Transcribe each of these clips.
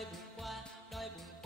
đôi buồn qua đôi buồn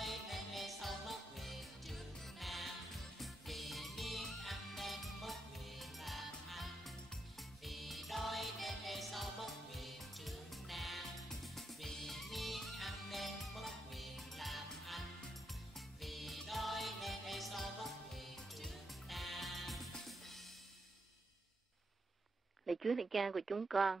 Chúa Thầy Cha của chúng con,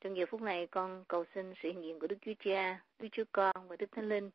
trong giờ phút này con cầu xin sự hiện diện của Đức Chúa Cha, Đức Chúa Con và Đức Thánh Linh.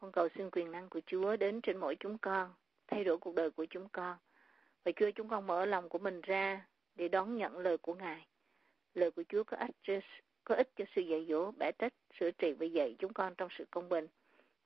Con cầu xin quyền năng của Chúa đến trên mỗi chúng con, thay đổi cuộc đời của chúng con. Và Chúa chúng con mở lòng của mình ra để đón nhận lời của Ngài. Lời của Chúa có ích cho, có ích cho sự dạy dỗ, bẻ trách, sửa trị và dạy chúng con trong sự công bình.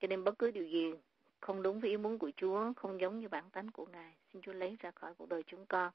Cho nên bất cứ điều gì không đúng với ý muốn của Chúa, không giống như bản tánh của Ngài. Xin Chúa lấy ra khỏi cuộc đời chúng con.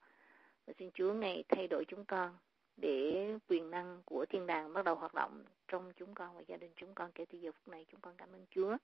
Và xin Chúa ngày thay đổi chúng con để quyền năng của thiên đàng bắt đầu hoạt động trong chúng con và gia đình chúng con kể từ giờ phút này chúng con cảm ơn Chúa.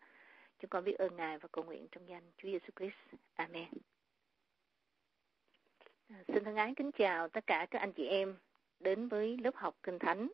Chúng con biết ơn Ngài và cầu nguyện trong danh Chúa Giêsu Christ. Amen. À, xin thân ái kính chào tất cả các anh chị em đến với lớp học Kinh Thánh.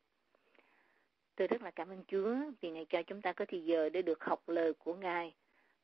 Tôi rất là cảm ơn Chúa vì Ngài cho chúng ta có thời giờ để được học lời của Ngài.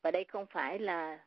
Và đây không phải là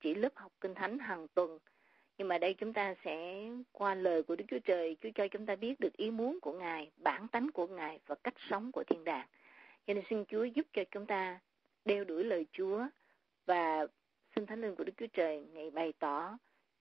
chỉ lớp học Kinh Thánh hàng tuần, nhưng mà đây chúng ta sẽ qua lời của Đức Chúa Trời, Chúa cho chúng ta biết được ý muốn của Ngài, bản tánh của Ngài và cách sống của thiên đàng. Cho nên xin Chúa giúp cho chúng ta đeo đuổi lời Chúa và xin Thánh Linh của Đức Chúa Trời ngày bày tỏ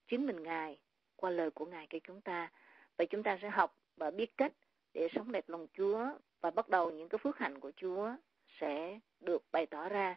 chính mình Ngài qua lời của Ngài cho chúng ta. Và chúng ta sẽ học và biết cách để sống đẹp lòng Chúa và bắt đầu những cái phước hạnh của Chúa sẽ được bày tỏ ra.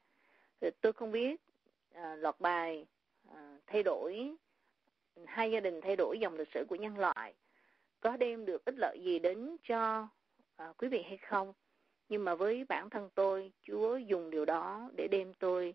Thì tôi không biết à, loạt bài à, thay đổi hai gia đình thay đổi dòng lịch sử của nhân loại có đem được ích lợi gì đến cho à, quý vị hay không? Nhưng mà với bản thân tôi chúa dùng điều đó để đem tôi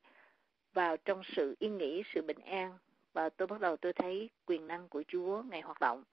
vào trong sự yên nghỉ sự bình an và tôi bắt đầu tôi thấy quyền năng của chúa ngày hoạt động.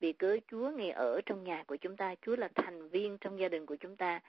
Vì cớ chúa ngày ở trong nhà của chúng ta chúa là thành viên trong gia đình của chúng ta.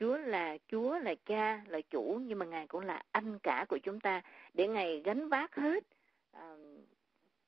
Chúa là Chúa là cha là chủ nhưng mà ngài cũng là anh cả của chúng ta. Để ngài gánh vác hết à,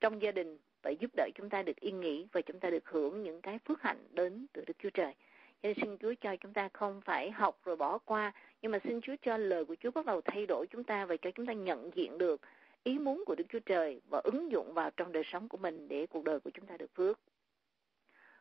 trong gia đình và giúp đỡ chúng ta được yên nghỉ và chúng ta được hưởng những cái phước hạnh đến từ Đức Chúa Trời. Cho nên xin Chúa cho chúng ta không phải học rồi bỏ qua, nhưng mà xin Chúa cho lời của Chúa bắt đầu thay đổi chúng ta và cho chúng ta nhận diện được ý muốn của Đức Chúa Trời và ứng dụng vào trong đời sống của mình để cuộc đời của chúng ta được phước.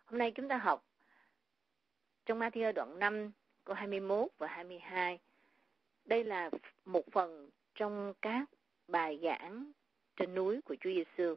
Hôm nay chúng ta học trong Matthew đoạn 5 câu 21 và 22. Đây là một phần trong các bài giảng trên núi của Chúa Giêsu.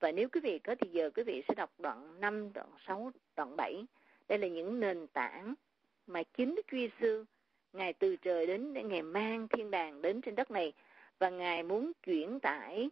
Và nếu quý vị có thì giờ quý vị sẽ đọc đoạn 5, đoạn 6, đoạn 7. Đây là những nền tảng mà chính Đức Chúa Giêsu Ngài từ trời đến để Ngài mang thiên đàng đến trên đất này và Ngài muốn chuyển tải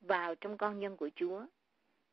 vào trong con nhân của Chúa.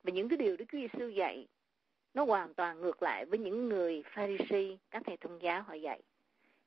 Và những cái điều Đức Chúa Giêsu dạy nó hoàn toàn ngược lại với những người Pharisee, các thầy thông giáo họ dạy.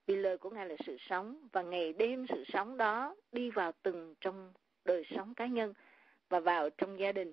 Vì lời của Ngài là sự sống và ngày đêm sự sống đó đi vào từng trong đời sống cá nhân và vào trong gia đình.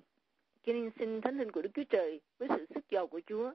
Cho nên xin Thánh Linh của Đức Chúa Trời với sự sức giàu của Chúa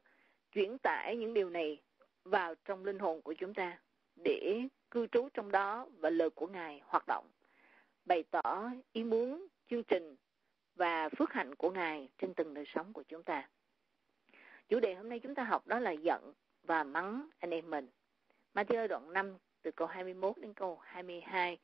chuyển tải những điều này vào trong linh hồn của chúng ta để cư trú trong đó và lời của Ngài hoạt động, bày tỏ ý muốn, chương trình và phước hạnh của Ngài trên từng đời sống của chúng ta. Chủ đề hôm nay chúng ta học đó là giận và mắng anh em mình. Matthew đoạn 5 từ câu 21 đến câu 22.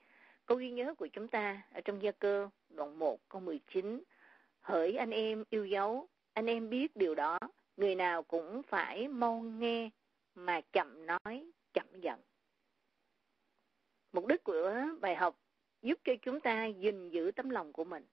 Câu ghi nhớ của chúng ta ở trong gia cơ đoạn 1 câu 19. Hỡi anh em yêu dấu, anh em biết điều đó, người nào cũng phải mau nghe mà chậm nói, chậm giận. Mục đích của bài học giúp cho chúng ta gìn giữ tấm lòng của mình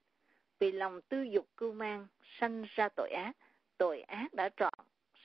Vì lòng tư dục cưu mang, sanh ra tội ác. Tội ác đã trọn,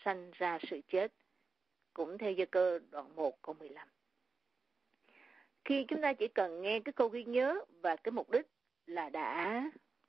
sanh ra sự chết. Cũng theo gia cơ đoạn 1 câu 15. Khi chúng ta chỉ cần nghe cái câu ghi nhớ và cái mục đích là đã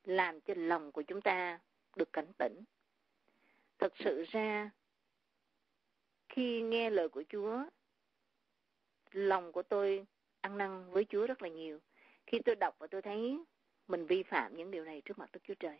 làm cho lòng của chúng ta được cảnh tỉnh. Thật sự ra, khi nghe lời của Chúa, lòng của tôi ăn năn với Chúa rất là nhiều. Khi tôi đọc và tôi thấy mình vi phạm những điều này trước mặt Đức Chúa Trời.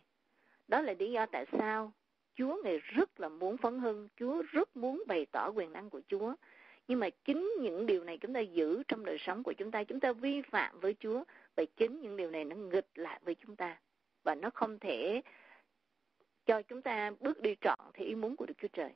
Đó là lý do tại sao Chúa Ngài rất là muốn phấn hưng, Chúa rất muốn bày tỏ quyền năng của Chúa. Nhưng mà chính những điều này chúng ta giữ trong đời sống của chúng ta, chúng ta vi phạm với Chúa, và chính những điều này nó nghịch lại với chúng ta. Và nó không thể cho chúng ta bước đi trọn theo ý muốn của Đức Chúa Trời.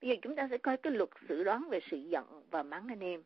Bây giờ chúng ta sẽ coi cái luật xử đoán về sự giận và mắng anh em.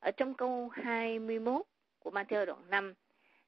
Ở trong câu 21 của Matthew đoạn 5,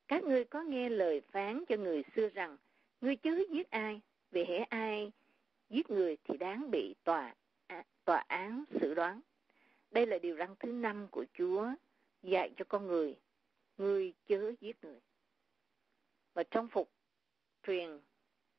các ngươi có nghe lời phán cho người xưa rằng, ngươi chớ giết ai, vì hễ ai giết người thì đáng bị tòa à, tòa án xử đoán. Đây là điều răn thứ năm của Chúa dạy cho con người, ngươi chớ giết người. Và trong phục truyền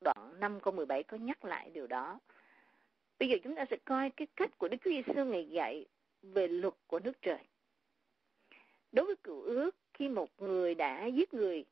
đoạn 5 câu 17 có nhắc lại điều đó. Bây giờ chúng ta sẽ coi cái cách của Đức Chúa Giêsu ngày dạy về luật của nước trời. Đối với cựu ước, khi một người đã giết người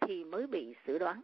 thì mới bị xử đoán.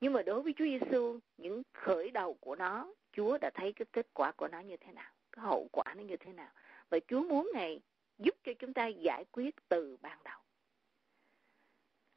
Nhưng mà đối với Chúa Giêsu, những khởi đầu của nó, Chúa đã thấy cái kết quả của nó như thế nào, cái hậu quả nó như thế nào. Và Chúa muốn ngày giúp cho chúng ta giải quyết từ ban đầu.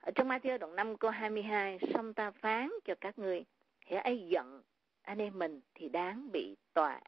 Ở trong Matthew đoạn 5 câu 22, xong ta phán cho các ngươi, hễ ai giận anh em mình thì đáng bị tòa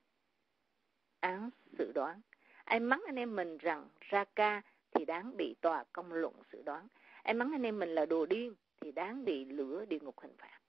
án xử đoán. Ai mắng anh em mình rằng ra ca thì đáng bị tòa công luận xử đoán. Ai mắng anh em mình là đồ điên thì đáng bị lửa địa ngục hình phạt.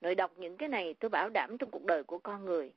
Nội đọc những cái này tôi bảo đảm trong cuộc đời của con người.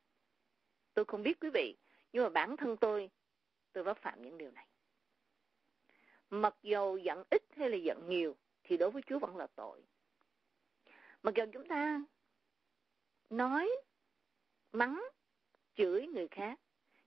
Tôi không biết quý vị, nhưng mà bản thân tôi, tôi vấp phạm những điều này. Mặc dầu giận ít hay là giận nhiều, thì đối với Chúa vẫn là tội. Mặc dầu chúng ta nói, mắng, chửi người khác,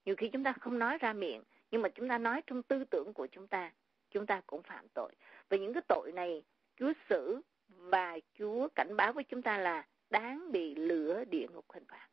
nhiều khi chúng ta không nói ra miệng, nhưng mà chúng ta nói trong tư tưởng của chúng ta, chúng ta cũng phạm tội. Và những cái tội này, Chúa xử và Chúa cảnh báo với chúng ta là đáng bị lửa địa ngục hình phạt.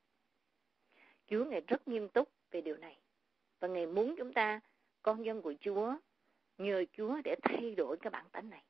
Chúa Ngài rất nghiêm túc về điều này. Và Ngài muốn chúng ta, con dân của Chúa, nhờ Chúa để thay đổi cái bản tánh này.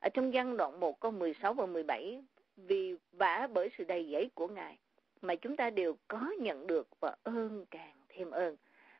Ở trong văn đoạn 1 câu 16 và 17, vì vả bởi sự đầy dẫy của Ngài mà chúng ta đều có nhận được và ơn càng thêm ơn.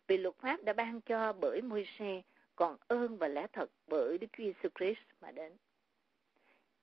Vì luật pháp đã ban cho bởi môi xe, còn ơn và lẽ thật bởi Đức Chúa Jesus Christ mà đến.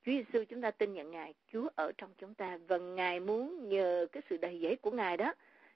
Chúa Giêsu chúng ta tin nhận Ngài, Chúa ở trong chúng ta và Ngài muốn nhờ cái sự đầy dẫy của Ngài đó,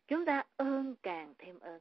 chúng ta ơn càng thêm ơn.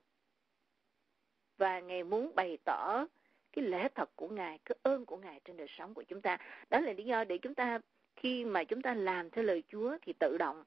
Và Ngài muốn bày tỏ cái lẽ thật của Ngài, cái ơn của Ngài trên đời sống của chúng ta. Đó là lý do để chúng ta khi mà chúng ta làm theo lời Chúa thì tự động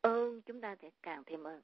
ơn chúng ta sẽ càng thêm ơn.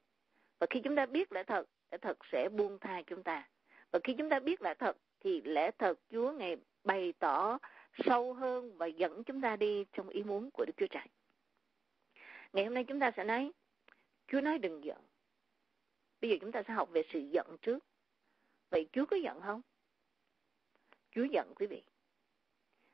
Và khi chúng ta biết lẽ thật, lẽ thật sẽ buông tha chúng ta. Và khi chúng ta biết lẽ thật thì lẽ thật Chúa Ngài bày tỏ sâu hơn và dẫn chúng ta đi trong ý muốn của Đức Chúa Trời. Ngày hôm nay chúng ta sẽ nói, Chúa nói đừng giận. Bây giờ chúng ta sẽ học về sự giận trước. Vậy Chúa có giận không? Chúa giận quý vị.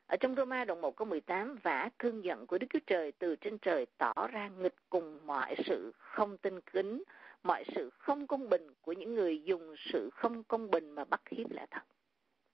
Ở trong Roma đoạn 1 câu 18, vả cơn giận của Đức Chúa Trời từ trên trời tỏ ra nghịch cùng mọi sự không tinh kính, mọi sự không công bình của những người dùng sự không công bình mà bắt hiếp lẽ thật.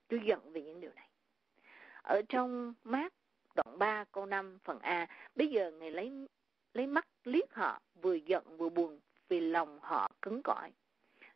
Chúa giận về những điều này. Ở trong mát đoạn 3 câu 5 phần A, bây giờ Ngài lấy lấy mắt liếc họ, vừa giận vừa buồn vì lòng họ cứng cỏi.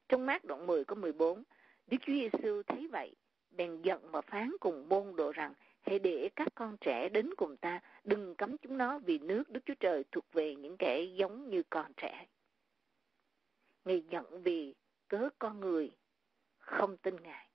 Trong mát đoạn 10 câu 14, Đức Chúa Giêsu thấy vậy, bèn giận mà phán cùng môn đồ rằng hãy để các con trẻ đến cùng ta, đừng cấm chúng nó vì nước Đức Chúa Trời thuộc về những kẻ giống như con trẻ. Ngài giận vì cớ con người không tin Ngài,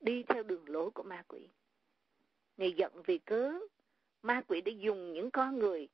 đi theo đường lối của ma quỷ. Ngài giận vì cớ ma quỷ đã dùng những con người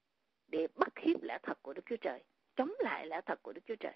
để bắt hiếp lẽ thật của Đức Chúa Trời, chống lại lẽ thật của Đức Chúa Trời.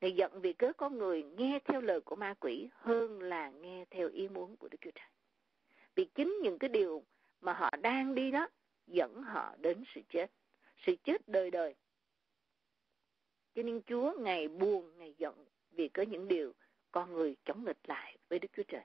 Ngài giận vì cớ con người nghe theo lời của ma quỷ hơn là nghe theo ý muốn của Đức Chúa Trời. Vì chính những cái điều mà họ đang đi đó dẫn họ đến sự chết. Sự chết đời đời. Cho nên Chúa ngày buồn, ngày giận vì có những điều con người chống nghịch lại với Đức Chúa Trời.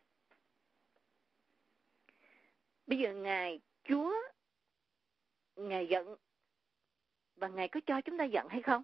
Bây giờ Ngài Chúa Ngài giận. Và Ngài có cho chúng ta giận hay không?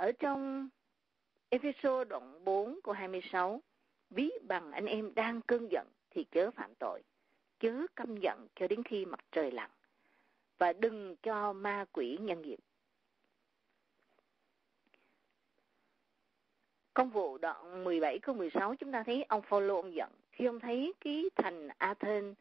Ở trong Ephesos đoạn 4 của 26, ví bằng anh em đang cơn giận thì chớ phạm tội, chớ căm giận cho đến khi mặt trời lặn, và đừng cho ma quỷ nhân nghiệp. Công vụ đoạn 17 câu 16 chúng ta thấy ông Phaolô ông giận khi ông thấy cái thành Athens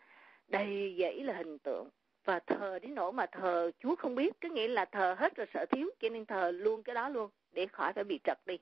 đầy dẫy là hình tượng và thờ đến nỗi mà thờ Chúa không biết, có nghĩa là thờ hết rồi sợ thiếu cho nên thờ luôn cái đó luôn để khỏi phải bị trật đi.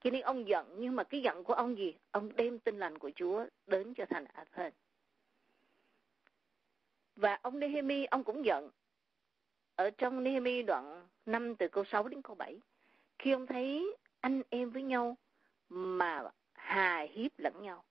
Cho nên ông giận, nhưng mà cái giận của ông gì? Ông đem tin lành của Chúa đến cho thành Athens. Và ông Nehemi, ông cũng giận. Ở trong Nehemi đoạn 5 từ câu 6 đến câu 7. Khi ông thấy anh em với nhau mà hà hiếp lẫn nhau.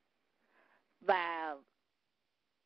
Và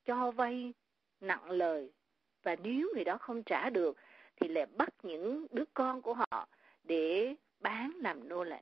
cho vay nặng lời. Và nếu người đó không trả được thì lại bắt những đứa con của họ để bán làm nô lệ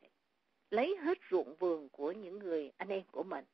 lấy hết ruộng vườn của những người anh em của mình.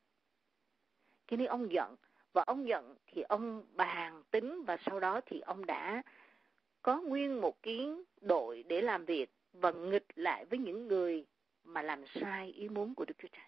Cho nên ông giận, và ông giận thì ông bàn tính và sau đó thì ông đã có nguyên một kiến đội để làm việc và nghịch lại với những người mà làm sai ý muốn của Đức Chúa Trời.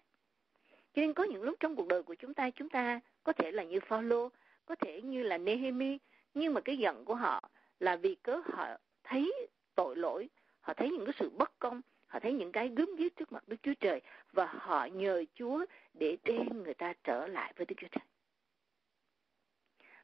Cho nên có những lúc trong cuộc đời của chúng ta, chúng ta có thể là như Phaolô, có thể như là Nehemi, nhưng mà cái giận của họ là vì cớ họ thấy tội lỗi, họ thấy những cái sự bất công, Họ thấy những cái gớm ghiếc trước mặt Đức Chúa Trời và họ nhờ Chúa để đem người ta trở lại với Đức Chúa Trời.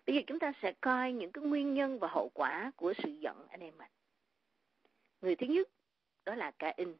Bây giờ chúng ta sẽ coi những cái nguyên nhân và hậu quả của sự giận anh em mình. Người thứ nhất đó là ca in.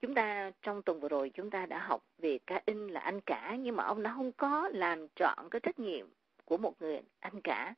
Chúng ta trong tuần vừa rồi chúng ta đã học về ca in là anh cả nhưng mà ông đã không có làm trọn cái trách nhiệm của một người anh cả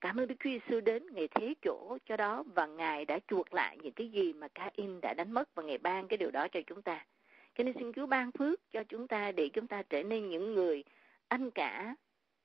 Cảm ơn Đức Chúa Giêsu đến ngày thế chỗ cho đó và Ngài đã chuộc lại những cái gì mà Cain đã đánh mất và Ngài ban cái điều đó cho chúng ta. Cho nên xin Chúa ban phước cho chúng ta để chúng ta trở nên những người anh cả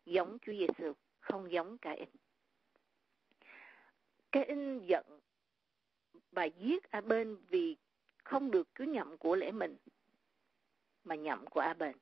giống Chúa Giêsu, không giống Cain. Cain giận và giết A bên vì không được cứ nhậm của lễ mình mà nhậm của A bên.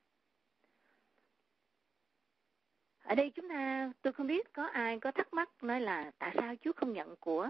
Ở đây chúng ta tôi không biết có ai có thắc mắc nói là tại sao Chúa không nhận của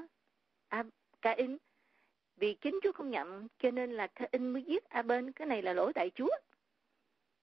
A, Cain vì chính Chúa không nhận cho nên là Cain mới giết A bên cái này là lỗi tại Chúa.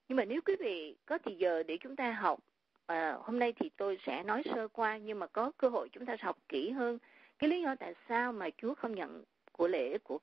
Nhưng mà nếu quý vị có thì giờ để chúng ta học à, hôm nay thì tôi sẽ nói sơ qua nhưng mà có cơ hội chúng ta sẽ học kỹ hơn cái lý do tại sao mà Chúa không nhận của lễ của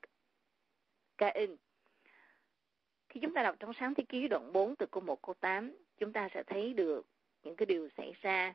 Cain. Khi chúng ta đọc trong sáng thế ký đoạn 4 từ câu 1 câu 8 chúng ta sẽ thấy được những cái điều xảy ra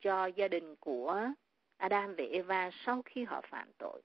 cho gia đình của Adam và Eva sau khi họ phạm tội.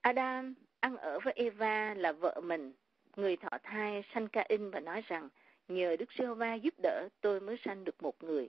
Adam ăn ở với Eva là vợ mình, người thọ thai sanh Cain và nói rằng nhờ Đức Giê-hô-va giúp đỡ tôi mới sanh được một người.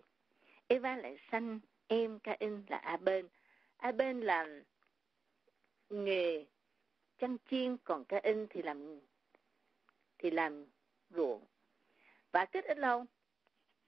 Eva lại sanh em Cain là Aben. Aben làm nghề chăn chiên còn Cain thì làm thì làm ruộng. Và kết ít lâu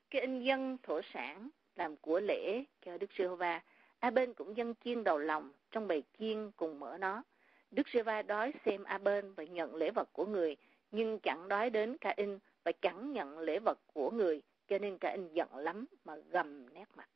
cái in dân thổ sản làm của lễ cho Đức giê va A bên cũng dân chiên đầu lòng trong bầy chiên cùng mở nó. Đức Giê-va đói xem A bên và nhận lễ vật của người, nhưng chẳng đói đến Ca In và chẳng nhận lễ vật của người, cho nên Ca In giận lắm mà gầm nét mặt.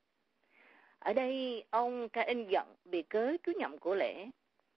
Ở đây ông Ca In giận vì cớ cứ nhậm của lễ.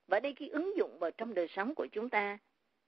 Và đây khi ứng dụng vào trong đời sống của chúng ta,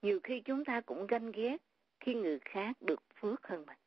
nhiều khi chúng ta cũng ganh ghét khi người khác được phước hơn mình.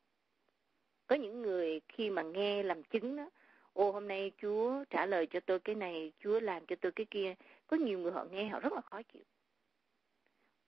Có những người khi mà nghe làm chứng đó, ô hôm nay Chúa trả lời cho tôi cái này, Chúa làm cho tôi cái kia. Có nhiều người họ nghe họ rất là khó chịu.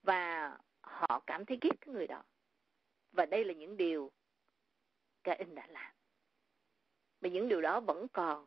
Và họ cảm thấy ghét cái người đó. Và đây là những điều Cain đã làm. Và những điều đó vẫn còn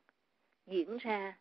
diễn ra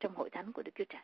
trong hội thánh của Đức Chúa Trời.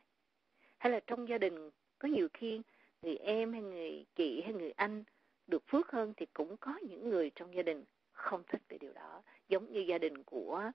Hay là trong gia đình có nhiều khi người em hay người chị hay người anh được phước hơn thì cũng có những người trong gia đình không thích về điều đó giống như gia đình của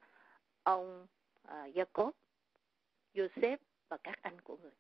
ông uh, Jacob, Joseph và các anh của người.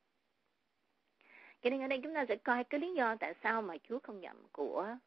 Cho nên ở đây chúng ta sẽ coi cái lý do tại sao mà Chúa không nhận của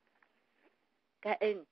Cain.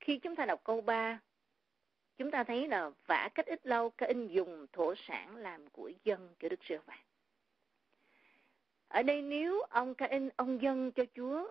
Khi chúng ta đọc câu 3, chúng ta thấy là vả cách ít lâu Cain dùng thổ sản làm của dân cho Đức Sơ Vàng. Ở đây nếu ông Cain ông dân cho Chúa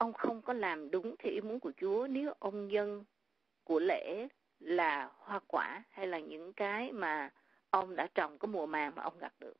ông không có làm đúng theo ý muốn của Chúa nếu ông dân của lễ là hoa quả hay là những cái mà ông đã trồng có mùa màng mà ông gặt được.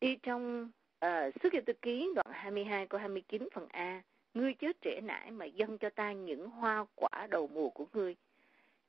Đi trong uh, Sức Yêu Tư Ký đoạn 22 câu 29 phần A, ngươi chớ trễ nải mà dâng cho ta những hoa quả đầu mùa của ngươi,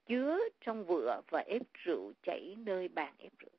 chứa trong vựa và ép rượu chảy nơi bàn ép rượu.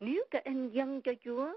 Nếu các anh dâng cho Chúa,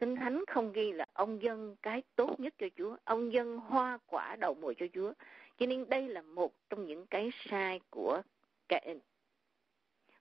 Kinh Thánh không ghi là ông dân cái tốt nhất cho Chúa, ông dân hoa quả đầu mùa cho Chúa. Cho nên đây là một trong những cái sai của Cain.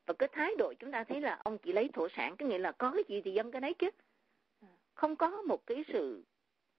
Và cái thái độ chúng ta thấy là ông chỉ lấy thổ sản, có nghĩa là có cái gì thì dân cái đấy chứ. Không có một cái sự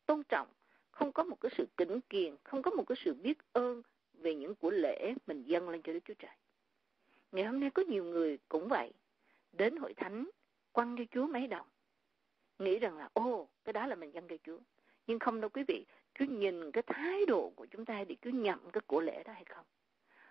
tôn trọng, không có một cái sự kính kiền, không có một cái sự biết ơn về những của lễ mình dâng lên cho Đức Chúa Trời. Ngày hôm nay có nhiều người cũng vậy, đến hội thánh quăng cho Chúa mấy đồng. Nghĩ rằng là, ô, cái đó là mình dâng cho Chúa. Nhưng không đâu quý vị, cứ nhìn cái thái độ của chúng ta để cứ nhậm cái của lễ đó hay không.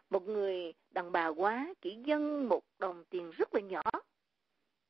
Một người đàn bà quá chỉ dâng một đồng tiền rất là nhỏ.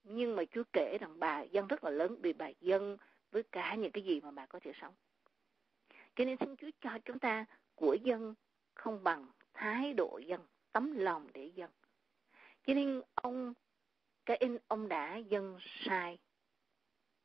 Nhưng mà Chúa kể rằng bà dân rất là lớn vì bà dân với cả những cái gì mà bà có thể sống. Cho nên xin Chúa cho chúng ta của dân không bằng thái độ dân, tấm lòng để dân. Cho nên ông cái in ông đã dân sai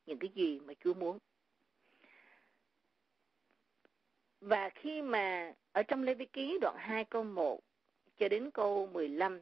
những cái gì mà Chúa muốn. Và khi mà ở trong Lê Vi Ký đoạn 2 câu 1 cho đến câu 15,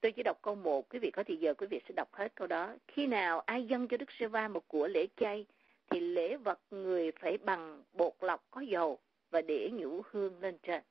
tôi chỉ đọc câu 1, quý vị có thì giờ quý vị sẽ đọc hết câu đó. Khi nào ai dâng cho Đức Sê Va một của lễ chay, thì lễ vật người phải bằng bột lọc có dầu và để nhũ hương lên trên.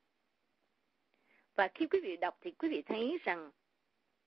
Và khi quý vị đọc thì quý vị thấy rằng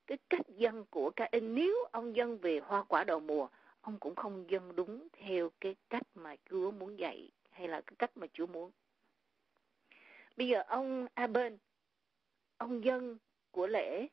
cái cách dân của ca in nếu ông dân về hoa quả đầu mùa ông cũng không dân đúng theo cái cách mà Chúa muốn dạy hay là cái cách mà Chúa muốn. Bây giờ ông A Bên, ông dân của lễ,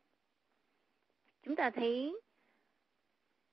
chúng ta thấy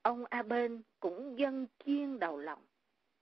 ông A Bên cũng dân chiên đầu lòng,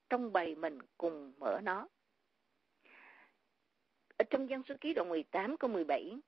trong bầy mình cùng mở nó. Ở trong dân số ký đoạn 18 câu 17,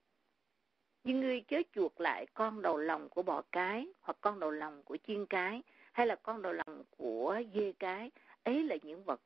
nhưng ngươi chớ chuột lại con đầu lòng của bò cái hoặc con đầu lòng của chiên cái hay là con đầu lòng của dê cái ấy là những vật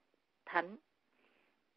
thánh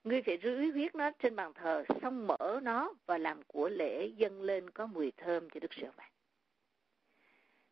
ngươi phải rưới huyết nó trên bàn thờ xong mở nó và làm của lễ dâng lên có mùi thơm cho đức sơ vàng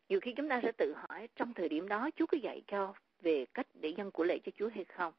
nhiều khi chúng ta sẽ tự hỏi trong thời điểm đó Chúa có dạy cho về cách để dâng của lễ cho Chúa hay không?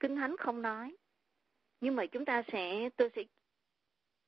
Kinh Thánh không nói. Nhưng mà chúng ta sẽ, tôi sẽ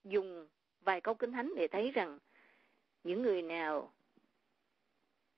dùng vài câu kinh thánh để thấy rằng những người nào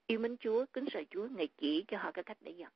yêu mến Chúa, kính sợ Chúa, Ngài chỉ cho họ cái cách để dần.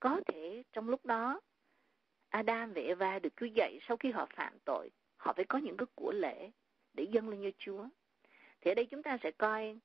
Có thể trong lúc đó, Adam và Eva được Chúa dạy sau khi họ phạm tội, họ phải có những cái của lễ để dâng lên cho Chúa. Thì ở đây chúng ta sẽ coi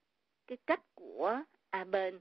cái cách của Aben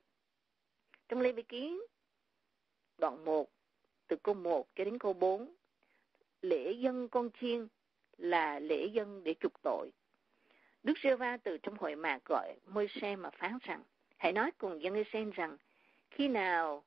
trong Lê Vi Ký đoạn 1 từ câu 1 cho đến câu 4 lễ dân con chiên là lễ dân để trục tội. Đức giê va từ trong hội mạc gọi môi xe mà phán rằng, hãy nói cùng dân Israel rằng, khi nào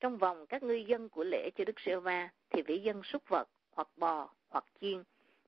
trong vòng các ngươi dân của lễ cho Đức giê va thì phải dân súc vật, hoặc bò, hoặc chiên.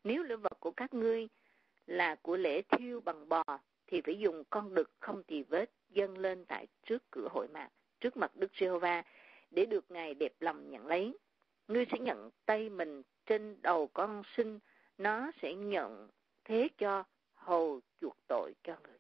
Nếu lễ vật của các ngươi là của lễ thiêu bằng bò, thì phải dùng con đực không tỳ vết dâng lên tại trước cửa hội mạc, trước mặt Đức giê va để được Ngài đẹp lòng nhận lấy. Ngươi sẽ nhận tay mình trên đầu con sinh nó sẽ nhận thế cho hầu chuộc tội cho người.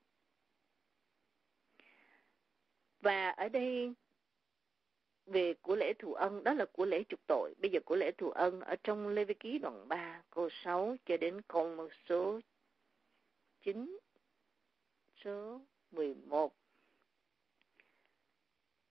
Và ở đây về của lễ thù ân đó là của lễ trục tội. Bây giờ của lễ thù ân ở trong Lê Vi Ký đoạn 3 câu 6 cho đến câu một số 9 số 11.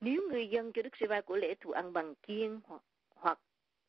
Nếu người dân cho Đức Giê-va của lễ thù ân bằng chiên hoặc, hoặc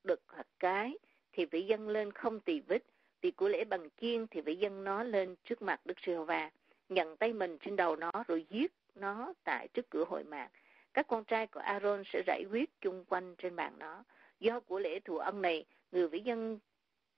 đực hoặc cái thì phải dâng lên không tỳ vết vì của lễ bằng chiên thì phải dâng nó lên trước mặt Đức giê va nhận tay mình trên đầu nó rồi giết nó tại trước cửa hội mạc. Các con trai của Aaron sẽ rải huyết chung quanh trên bàn nó. Do của lễ thù ân này, người vĩ dân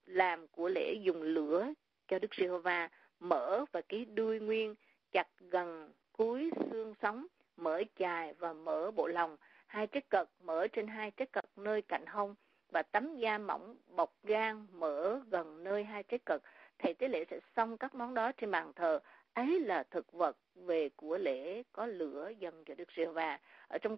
làm của lễ dùng lửa cho Đức giê va mở và cái đuôi nguyên chặt gần cuối xương sống, mở chài và mở bộ lòng, hai trái cật mở trên hai trái cật nơi cạnh hông và tấm da mỏng bọc gan mở gần nơi hai trái cật thầy tế lễ sẽ xong các món đó trên bàn thờ ấy là thực vật về của lễ có lửa dâng cho Đức giê va ở trong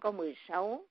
câu 16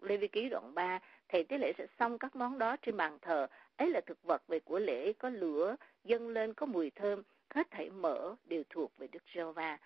Lê Vi Ký đoạn 3, thầy tế lễ sẽ xong các món đó trên bàn thờ. Ấy là thực vật về của lễ, có lửa, dâng lên có mùi thơm, hết thảy mỡ đều thuộc về Đức giê va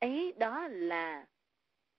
Ấy đó là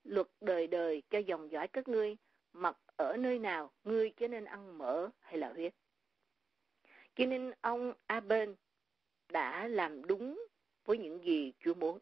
luật đời đời cho dòng dõi các ngươi, mặc ở nơi nào, ngươi cho nên ăn mỡ hay là huyết. Cho nên ông Aben đã làm đúng với những gì Chúa muốn.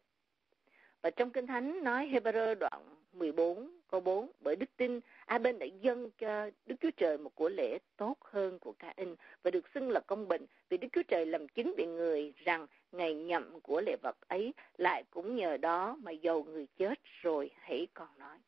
Và trong Kinh Thánh nói Hebrew đoạn 14 câu 4 bởi đức tin Aben đã dâng cho Đức Chúa Trời một của lễ tốt hơn của Ca-in và được xưng là công bình vì Đức Chúa Trời làm chứng về người rằng ngày nhậm của lễ vật ấy lại cũng nhờ đó mà dầu người chết rồi hãy còn nói.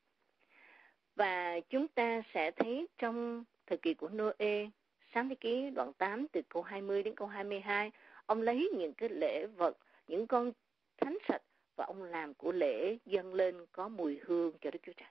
Và chúng ta sẽ thấy trong thời kỳ của Noe, sáng thế ký đoạn 8 từ câu 20 đến câu 22, ông lấy những cái lễ vật, những con thánh sạch và ông làm của lễ dâng lên có mùi hương cho Đức Chúa Trời.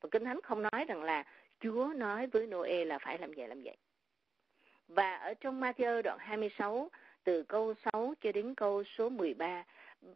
Và Kinh Thánh không nói rằng là Chúa nói với Noe là phải làm vậy làm vậy. Và ở trong Matthew đoạn 26 từ câu 6 cho đến câu số 13,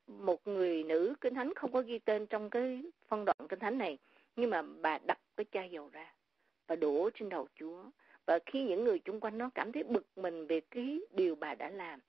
một người nữ Kinh Thánh không có ghi tên trong cái phân đoạn Kinh Thánh này, nhưng mà bà đập cái chai dầu ra và đổ trên đầu Chúa. Và khi những người chung quanh nó cảm thấy bực mình về cái điều bà đã làm,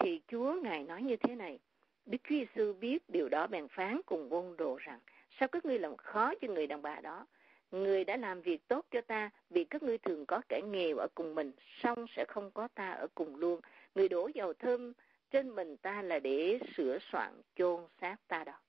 thì Chúa Ngài nói như thế này, Đức Chúa Giêsu biết điều đó bèn phán cùng môn đồ rằng, sao các ngươi làm khó cho người đàn bà đó? Người đã làm việc tốt cho ta, vì các ngươi thường có kẻ nghèo ở cùng mình, song sẽ không có ta ở cùng luôn. Người đổ dầu thơm trên mình ta là để sửa soạn chôn xác ta đó.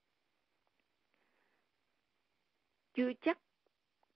Chưa chắc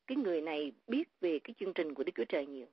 cái người này biết về cái chương trình của Đức Chúa Trời nhiều.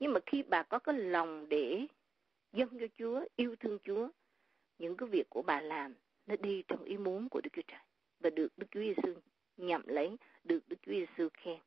Nhưng mà khi bà có cái lòng để dâng cho Chúa, yêu thương Chúa, những cái việc của bà làm nó đi trong ý muốn của Đức Chúa Trời và được Đức Chúa Giêsu nhậm lấy, được Đức Chúa Giêsu khen.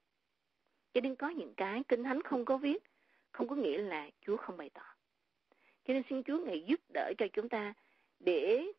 Cho nên có những cái Kinh Thánh không có viết, không có nghĩa là Chúa không bày tỏ. Cho nên xin Chúa Ngài giúp đỡ cho chúng ta để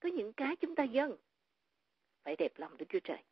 có những cái chúng ta dâng phải đẹp lòng Đức Chúa Trời.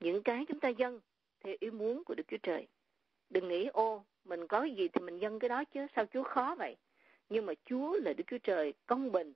Những cái chúng ta dâng theo ý muốn của Đức Chúa Trời. Đừng nghĩ ô mình có gì thì mình dâng cái đó chứ sao Chúa khó vậy? Nhưng mà Chúa là Đức Chúa Trời công bình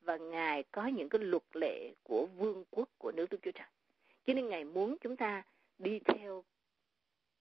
và Ngài có những cái luật lệ của vương quốc của nước Đức Chúa Trời. Cho nên Ngài muốn chúng ta đi theo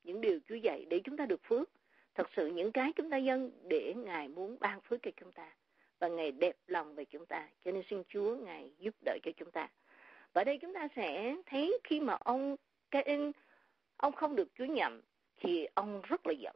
những điều Chúa dạy để chúng ta được phước. Thật sự những cái chúng ta dâng để Ngài muốn ban phước cho chúng ta. Và Ngài đẹp lòng về chúng ta. Cho nên xin Chúa Ngài giúp đỡ cho chúng ta. Và đây chúng ta sẽ thấy khi mà ông Cain, ông không được Chúa nhậm, thì ông rất là giận.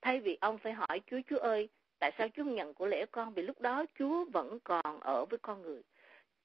Thay vì ông phải hỏi Chúa, Chúa ơi, tại sao Chúa không nhận của lễ con? Vì lúc đó Chúa vẫn còn ở với con người.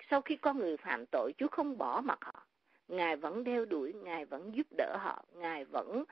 Sau khi con người phạm tội, Chúa không bỏ mặt họ. Ngài vẫn đeo đuổi, Ngài vẫn giúp đỡ họ, Ngài vẫn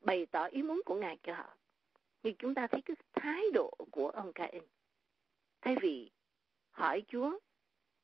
bày tỏ ý muốn của Ngài cho họ. Nhưng chúng ta thấy cái thái độ của ông Cain. Thay vì hỏi Chúa,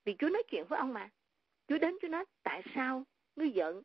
vì Chúa nói chuyện với ông mà. Chúa đến Chúa nói, tại sao ngươi giận?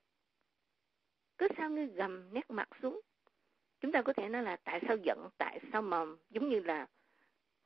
Cứ sao ngươi gầm nét mặt xuống? Chúng ta có thể nói là tại sao giận, tại sao mà giống như là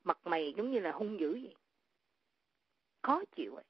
mặt mày giống như là hung dữ vậy. Khó chịu vậy.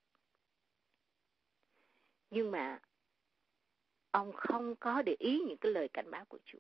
Nhưng mà ông không có để ý những cái lời cảnh báo của Chúa.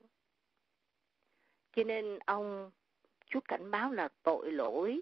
Cho nên ông Chúa cảnh báo là tội lỗi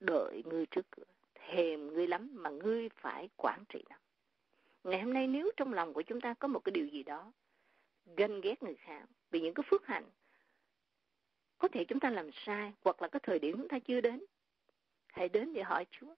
đợi ngươi trước cửa. Thèm ngươi lắm mà ngươi phải quản trị nó. Ngày hôm nay nếu trong lòng của chúng ta có một cái điều gì đó ganh ghét người khác vì những cái phước hạnh có thể chúng ta làm sai hoặc là cái thời điểm chúng ta chưa đến hãy đến để hỏi Chúa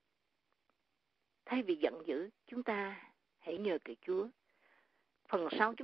thay vì giận dữ chúng ta hãy nhờ cậy Chúa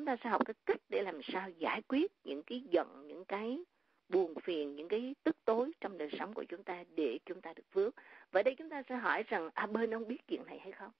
phần sau chúng ta sẽ học cái cách để làm sao giải quyết những cái giận những cái buồn phiền những cái tức tối trong đời sống của chúng ta để chúng ta được phước vậy đây chúng ta sẽ hỏi rằng à bên ông biết chuyện này hay không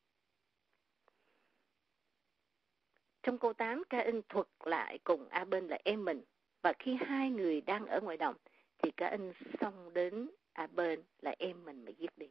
Trong câu 8, Ca-in thuật lại cùng A-bên là em mình. Và khi hai người đang ở ngoài đồng, thì Ca-in xông đến A-bên là em mình mà giết đi.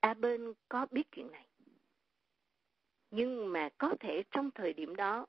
A-bên có biết chuyện này. Nhưng mà có thể trong thời điểm đó,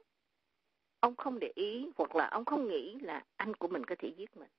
ông không để ý hoặc là ông không nghĩ là anh của mình có thể giết mình.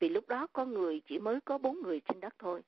Vì lúc đó con người chỉ mới có bốn người trên đất thôi.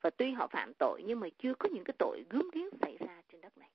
Và tuy họ phạm tội nhưng mà chưa có những cái tội gớm ghiếc xảy ra trên đất này.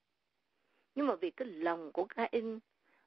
Nhưng mà vì cái lòng của Cain,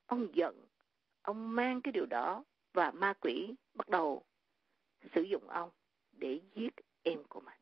ông giận, ông mang cái điều đó và ma quỷ bắt đầu sử dụng ông để giết em của mình.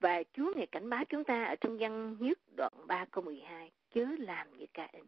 Và Chúa ngày cảnh báo chúng ta ở trong văn nhất đoạn 3 câu 12 chớ làm như Cain.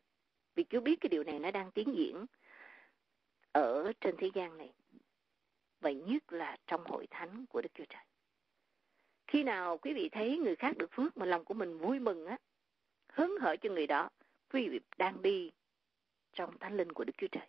Vì Chúa biết cái điều này nó đang tiến diễn ở trên thế gian này. Và nhất là trong hội thánh của Đức Chúa Trời. Khi nào quý vị thấy người khác được phước mà lòng của mình vui mừng á, hứng hở cho người đó, quý vị đang đi trong thánh linh của Đức Chúa Trời.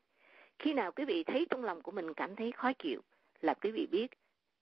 Khi nào quý vị thấy trong lòng của mình cảm thấy khó chịu là quý vị biết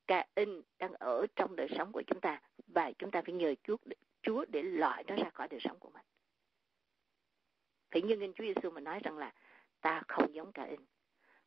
ca in đang ở trong đời sống của chúng ta và chúng ta phải nhờ Chúa, Chúa để loại nó ra khỏi đời sống của mình. Phải như nghe Chúa Giêsu mà nói rằng là ta không giống ca in.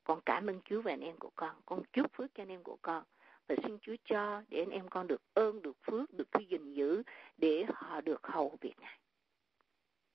Con cảm ơn Chúa về anh em của con. Con chúc phước cho anh em của con. Và xin Chúa cho để anh em con được ơn, được phước, được thứ gìn giữ để họ được hầu việc Ngài.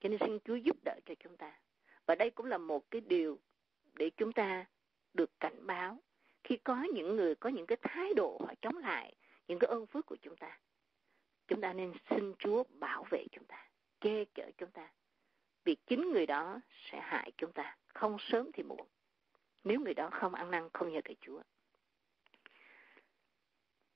Cho nên xin Chúa giúp đỡ cho chúng ta. Và đây cũng là một cái điều để chúng ta được cảnh báo khi có những người có những cái thái độ họ chống lại những cái ơn phước của chúng ta. Chúng ta nên xin Chúa bảo vệ chúng ta, che chở chúng ta. Vì chính người đó sẽ hại chúng ta, không sớm thì muộn. Nếu người đó không ăn năn, không nhờ cậy Chúa.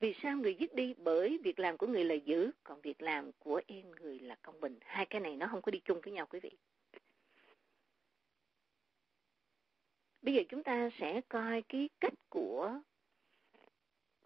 Vì sao người giết đi? Bởi việc làm của người là dữ, còn việc làm của em người là công bình. Hai cái này nó không có đi chung với nhau quý vị. Bây giờ chúng ta sẽ coi cái cách của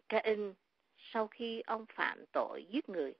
Cain sau khi ông phạm tội giết người.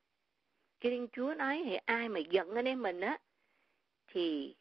Cho nên Chúa nói hệ ai mà giận anh em mình á thì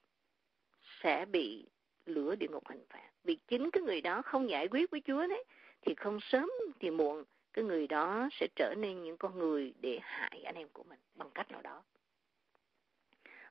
sẽ bị lửa địa ngục hình phạt. Vì chính cái người đó không giải quyết với Chúa đấy, thì không sớm thì muộn, cái người đó sẽ trở nên những con người để hại anh em của mình bằng cách nào đó.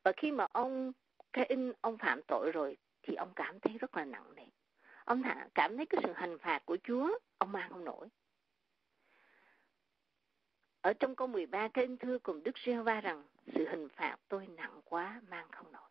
Và khi mà ông Cain, ông phạm tội rồi, thì ông cảm thấy rất là nặng nề. Ông cảm thấy cái sự hành phạt của Chúa, ông mang không nổi. Ở trong câu 13 Cain thưa cùng Đức giê va rằng, sự hình phạt tôi nặng quá, mang không nổi.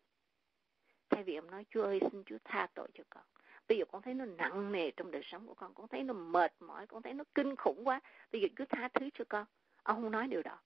Thay vì ông nói Chúa ơi xin Chúa tha tội cho con. Bây giờ con thấy nó nặng nề trong đời sống của con, con thấy nó mệt mỏi, con thấy nó kinh khủng quá. Bây giờ cứ tha thứ cho con. Ông không nói điều đó.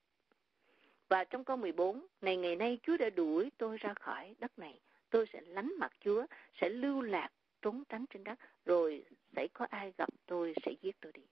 Và trong câu 14, này ngày nay Chúa đã đuổi tôi ra khỏi đất này. Tôi sẽ lánh mặt Chúa, sẽ lưu lạc, trốn tránh trên đất, rồi sẽ có ai gặp tôi sẽ giết tôi đi.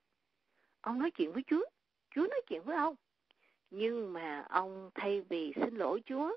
Ông nói chuyện với Chúa, Chúa nói chuyện với ông. Nhưng mà ông thay vì xin lỗi Chúa,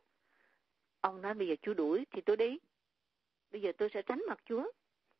ông nói bây giờ Chúa đuổi thì tôi đi. Bây giờ tôi sẽ tránh mặt Chúa.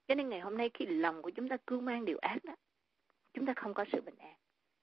Cho nên ngày hôm nay khi lòng của chúng ta cưu mang điều ác đó, chúng ta không có sự bình an.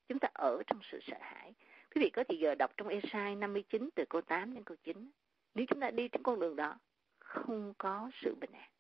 Chúng ta ở trong sự sợ hãi. Quý vị có thì giờ đọc trong Esai 59 từ câu 8 đến câu 9. Nếu chúng ta đi trên con đường đó, không có sự bình an.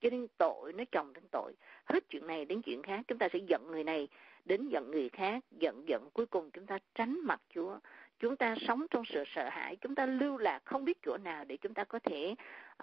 Cho nên tội nó chồng đến tội. Hết chuyện này đến chuyện khác. Chúng ta sẽ giận người này đến giận người khác. Giận giận cuối cùng chúng ta tránh mặt Chúa. Chúng ta sống trong sự sợ hãi. Chúng ta lưu lạc không biết chỗ nào để chúng ta có thể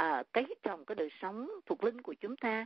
uh, cấy trồng cái đời sống thuộc linh của chúng ta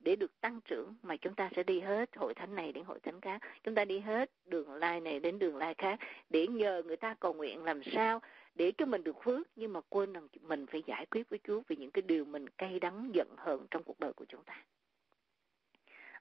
để được tăng trưởng mà chúng ta sẽ đi hết hội thánh này đến hội thánh khác chúng ta đi hết đường lai này đến đường lai khác để nhờ người ta cầu nguyện làm sao để cho mình được phước nhưng mà quên rằng mình phải giải quyết với Chúa về những cái điều mình cay đắng giận hờn trong cuộc đời của chúng ta.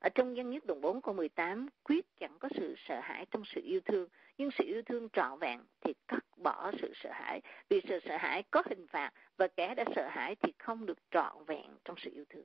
Ở trong dân nhất đoạn 4 câu 18, quyết chẳng có sự sợ hãi trong sự yêu thương, nhưng sự yêu thương trọn vẹn thì cắt bỏ sự sợ hãi. Vì sự sợ hãi có hình phạt và kẻ đã sợ hãi thì không được trọn vẹn trong sự yêu thương.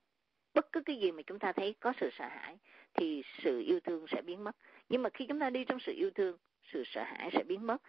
Bất cứ cái gì mà chúng ta thấy có sự sợ hãi thì sự yêu thương sẽ biến mất. Nhưng mà khi chúng ta đi trong sự yêu thương, sự sợ hãi sẽ biến mất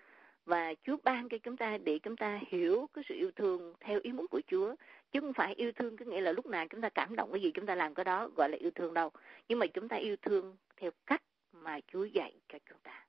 và Chúa ban cho chúng ta để chúng ta hiểu cái sự yêu thương theo ý muốn của Chúa. Chứ không phải yêu thương có nghĩa là lúc nào chúng ta cảm động cái gì chúng ta làm cái đó, gọi là yêu thương đâu. Nhưng mà chúng ta yêu thương theo cách mà Chúa dạy cho chúng ta.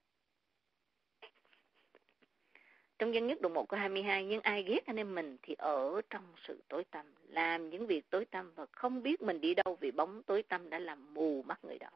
Trong dân nhất đoạn 1 câu 22 nhưng ai ghét anh em mình thì ở trong sự tối tăm. Làm những việc tối tăm và không biết mình đi đâu vì bóng tối tăm đã làm mù mắt người đó.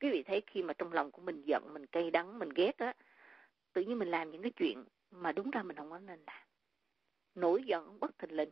Quý vị thấy khi mà trong lòng của mình giận, mình cay đắng, mình ghét á tự nhiên mình làm những cái chuyện mà đúng ra mình không có nên làm. Nổi giận bất thình lình.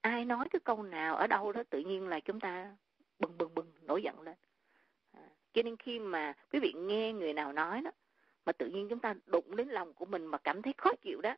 Ai nói cái câu nào ở đâu đó tự nhiên là chúng ta bừng bừng bừng nổi giận lên. À, cho nên khi mà quý vị nghe người nào nói đó mà tự nhiên chúng ta đụng đến lòng của mình mà cảm thấy khó chịu đó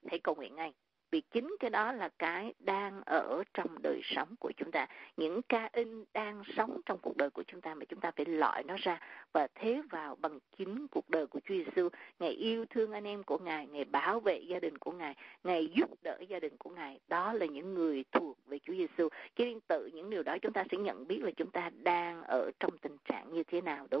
hãy cầu nguyện ngay vì chính cái đó là cái đang ở trong đời sống của chúng ta. Những ca in đang sống trong cuộc đời của chúng ta mà chúng ta phải loại nó ra và thế vào bằng chính cuộc đời của Chúa Giêsu ngày yêu thương anh em của ngài ngày bảo vệ gia đình của ngài ngày giúp đỡ gia đình của ngài. Đó là những người thuộc về Chúa Giêsu cho nên tự những điều đó chúng ta sẽ nhận biết là chúng ta đang ở trong tình trạng như thế nào đối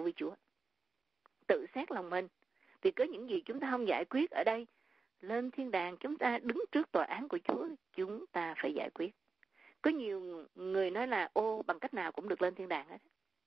với Chúa. Tự xét lòng mình. Vì có những gì chúng ta không giải quyết ở đây lên thiên đàng, chúng ta đứng trước tòa án của Chúa, chúng ta phải giải quyết. Có nhiều người nói là ô bằng cách nào cũng được lên thiên đàng hết.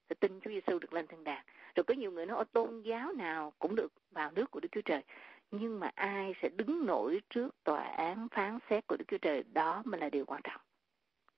Thì tin Chúa Giêsu được lên thiên đàng. Rồi có nhiều người nói ô tôn giáo nào cũng được vào nước của Đức Chúa Trời. Nhưng mà ai sẽ đứng nổi trước tòa án phán xét của Đức Chúa Trời đó mới là điều quan trọng.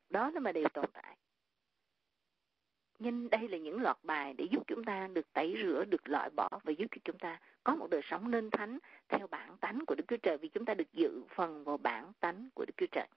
Đó là mà điều tồn tại. Nhưng đây là những loạt bài để giúp chúng ta được tẩy rửa, được loại bỏ và giúp cho chúng ta có một đời sống nên thánh theo bản tánh của Đức Chúa Trời vì chúng ta được dự phần vào bản tánh của Đức Chúa Trời.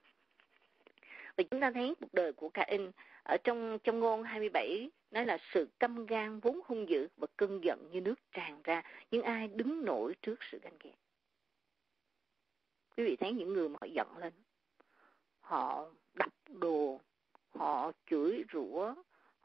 Và chúng ta thấy cuộc đời của Cain ở trong trong ngôn 27 nói là sự căm gan vốn hung dữ và cơn giận như nước tràn ra, nhưng ai đứng nổi trước sự ganh ghét. Quý vị thấy những người mà họ giận lên, họ đập đồ, họ chửi rủa,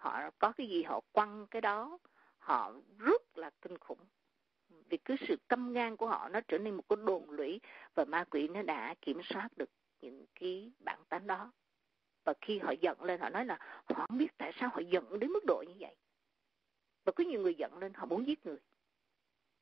họ có cái gì họ quăng cái đó, họ rất là kinh khủng. Vì cứ sự căm gan của họ nó trở nên một cái đồn lũy và ma quỷ nó đã kiểm soát được những cái bản tánh đó. Và khi họ giận lên họ nói là họ không biết tại sao họ giận đến mức độ như vậy. Và có nhiều người giận lên họ muốn giết người.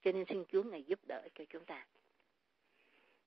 Cho nên xin Chúa ngày giúp đỡ cho chúng ta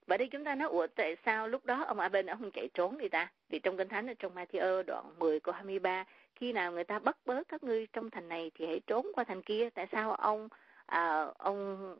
và đây chúng ta nói ủa tại sao lúc đó ông Abel ông không chạy trốn đi ta vì trong kinh thánh ở trong Matthew đoạn 10 câu 23 khi nào người ta bắt bớ các ngươi trong thành này thì hãy trốn qua thành kia tại sao ông à, ông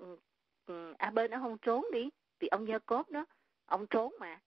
ừ, Aben nó không trốn đi vì ông Gia Cốt đó ông trốn mà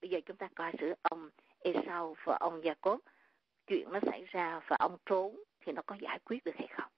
bây giờ chúng ta coi sự ông Esau và ông Gia Cốt. chuyện nó xảy ra và ông trốn thì nó có giải quyết được hay không?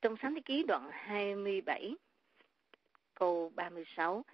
Trong sáng thế ký đoạn 27 câu 36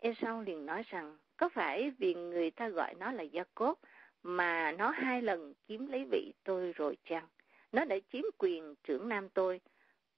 Esau liền nói rằng có phải vì người ta gọi nó là gia cốt mà nó hai lần chiếm lấy vị tôi rồi chăng? Nó đã chiếm quyền trưởng nam tôi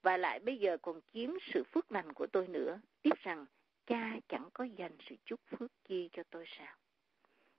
và lại bây giờ còn chiếm sự phước lành của tôi nữa. Tiếp rằng cha chẳng có dành sự chúc phước chi cho tôi sao?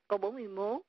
Câu 41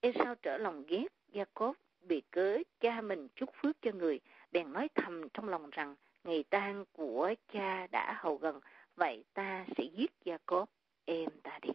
Esau trở lòng ghét gia cốt bị cớ cha mình chúc phước cho người, bèn nói thầm trong lòng rằng ngày tang của cha đã hầu gần, vậy ta sẽ giết gia cốp em ta đi.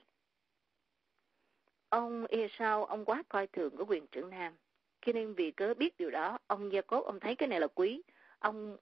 Ông e sau ông quá coi thường cái quyền trưởng nam. Cho nên vì cớ biết điều đó, ông gia cốp ông thấy cái này là quý, ông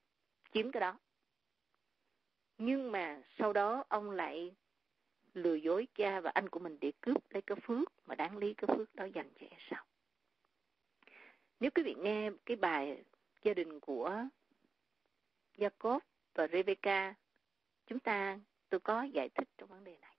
chiếm cái đó. Nhưng mà sau đó ông lại lừa dối cha và anh của mình để cướp lấy cái phước mà đáng lý cái phước đó dành cho sao. Nếu quý vị nghe cái bài gia đình của Jacob và Rebecca, chúng ta tôi có giải thích trong vấn đề này.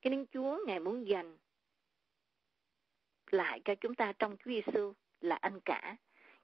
Cho nên Chúa Ngài muốn dành lại cho chúng ta trong Chúa Giêsu là anh cả.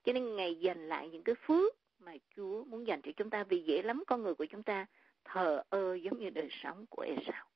Cho nên Ngài dành lại những cái phước mà Chúa muốn dành cho chúng ta vì dễ lắm con người của chúng ta thờ ơ giống như đời sống của Esau.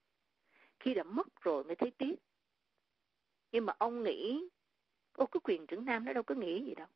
Khi đã mất rồi mới thấy tiếc. Nhưng mà ông nghĩ, ô cái quyền trưởng nam nó đâu có nghĩ gì đâu.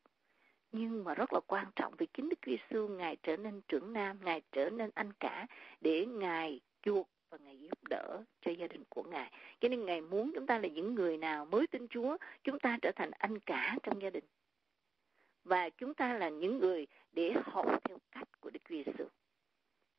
Nhưng mà rất là quan trọng vì chính Đức Giêsu Ngài trở nên trưởng nam, Ngài trở nên anh cả để Ngài chuộc và Ngài giúp đỡ cho gia đình của Ngài. Cho nên Ngài muốn chúng ta là những người nào mới tin Chúa, chúng ta trở thành anh cả trong gia đình và chúng ta là những người để học theo cách của Đức Giêsu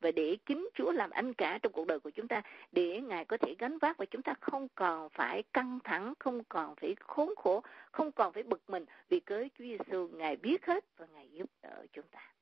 và để kính Chúa làm anh cả trong cuộc đời của chúng ta để Ngài có thể gánh vác và chúng ta không còn phải căng thẳng, không còn phải khốn khổ, không còn phải bực mình vì cớ Chúa Giêsu Ngài biết hết và Ngài giúp đỡ chúng ta.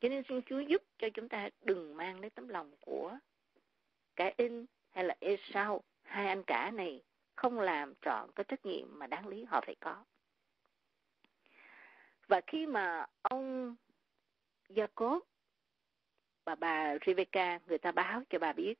Cho nên xin Chúa giúp cho chúng ta đừng mang lấy tấm lòng của cả in hay là Esau, hai anh cả này không làm trọn cái trách nhiệm mà đáng lý họ phải có. Và khi mà ông Jacob và bà Rebecca người ta báo cho bà biết.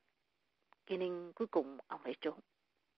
Cho nên cuối cùng ông phải trốn.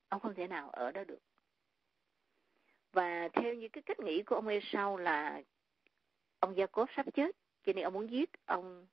Ông không thể nào ở đó được. Và theo như cái cách nghĩ của ông Esau là ông Jacob sắp chết. Cho nên ông muốn giết ông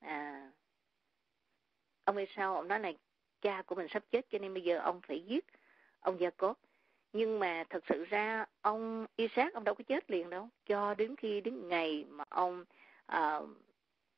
à, ông Esau ông nói là cha của mình sắp chết cho nên bây giờ ông phải giết ông Jacob nhưng mà thật sự ra ông Isaac ông đâu có chết liền đâu. Cho đến khi đến ngày mà ông uh,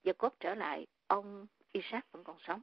Jacob trở lại ông Isaac vẫn còn sống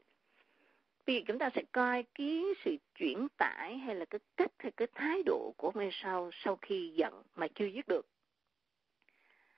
bây giờ chúng ta sẽ coi cái sự chuyển tải hay là cái cách hay cái thái độ của ông sau sau khi giận mà chưa giết được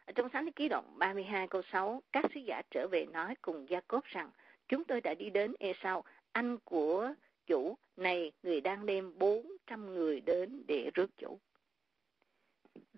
ở trong sáng thế ký đoạn 32 câu 6, các sứ giả trở về nói cùng Jacob rằng, chúng tôi đã đi đến Esau, anh của chủ này người đang đem 400 người đến để rước chủ.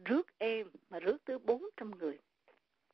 Rước em mà rước tới 400 người.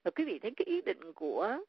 Và quý vị thấy cái ý định của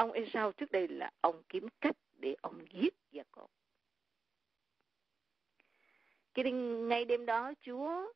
ông Esau trước đây là ông kiếm cách để ông giết Jacob. Khi đêm ngay đêm đó Chúa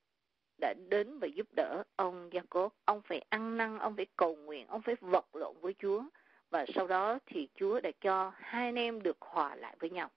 đã đến và giúp đỡ ông Jacob. Ông phải ăn năn, ông phải cầu nguyện, ông phải vật lộn với Chúa. Và sau đó thì Chúa đã cho hai anh em được hòa lại với nhau.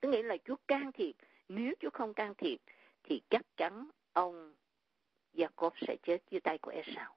Tức nghĩa là Chúa can thiệp. Nếu Chúa không can thiệp thì chắc chắn ông Jacob sẽ chết dưới tay của Esau.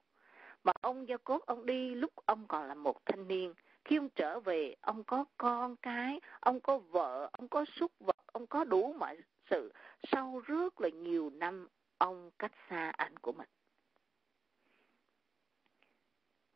Mà ông gia cốt ông đi lúc ông còn là một thanh niên. Khi ông trở về, ông có con cái, ông có vợ, ông có súc vật, ông có đủ mọi sự. Sau rất là nhiều năm, ông cách xa ảnh của mình.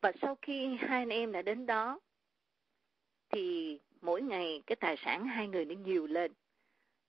Và sau khi hai anh em đã đến đó, thì mỗi ngày cái tài sản hai người nó nhiều lên.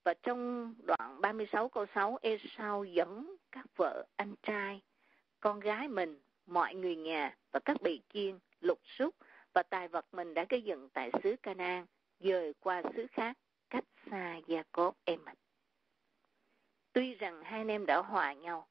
Và trong đoạn 36 câu 6, Esau dẫn các vợ, anh trai, con gái mình, mọi người nhà và các bị chiên, lục súc và tài vật mình đã gây dựng tại xứ Canaan dời qua xứ khác cách xa Gia Cốp em mình. Tuy rằng hai anh em đã hòa nhau,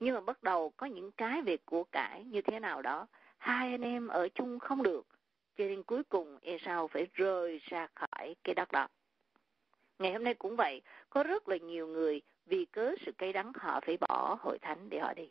nhưng mà bắt đầu có những cái về của cải như thế nào đó, hai anh em ở chung không được, cho nên cuối cùng Esau phải rời ra khỏi cái đất đó. Ngày hôm nay cũng vậy, có rất là nhiều người vì cớ sự cay đắng họ phải bỏ hội thánh để họ đi.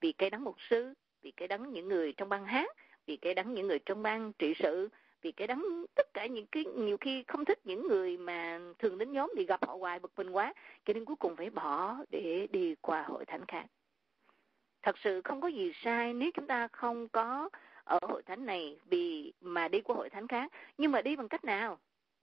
Vì cay đắng mục sư, vì cái đấng những người trong ban hát, vì cái đấng những người trong ban trị sự, vì cái đấng tất cả những cái nhiều khi không thích những người mà thường đến nhóm thì gặp họ hoài bực mình quá. Cho nên cuối cùng phải bỏ để đi qua hội thánh khác. Thật sự không có gì sai nếu chúng ta không có ở hội thánh này vì mà đi qua hội thánh khác. Nhưng mà đi bằng cách nào?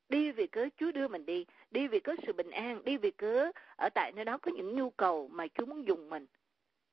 Đi vì cớ Chúa đưa mình đi đi vì cớ sự bình an đi vì cớ ở tại nơi đó có những nhu cầu mà Chúa muốn dùng mình.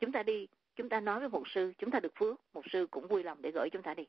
Chúng ta đi chúng ta nói với một sư, chúng ta được phước, một sư cũng vui lòng để gửi chúng ta đi.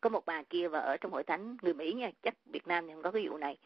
Có một bà kia và ở trong hội thánh người Mỹ nha, chắc Việt Nam thì không có cái vụ này.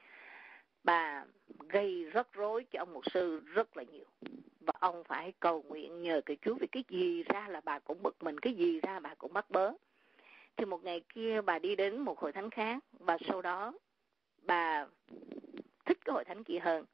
Bà gây rắc rối cho ông một sư rất là nhiều. Và ông phải cầu nguyện nhờ cái Chúa, vì cái gì ra là bà cũng bực mình, cái gì ra bà cũng bắt bớ. Thì một ngày kia bà đi đến một hội thánh khác, và sau đó bà thích cái hội thánh kia hơn.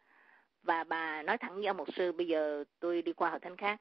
Và bà nói thẳng với ông một sư, bây giờ tôi đi qua hội thánh khác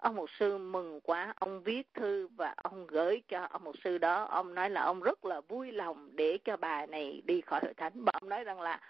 ông mục sư mừng quá ông viết thư và ông gửi cho ông mục sư đó. Ông nói là ông rất là vui lòng để cho bà này đi khỏi hội thánh. Và ông nói rằng là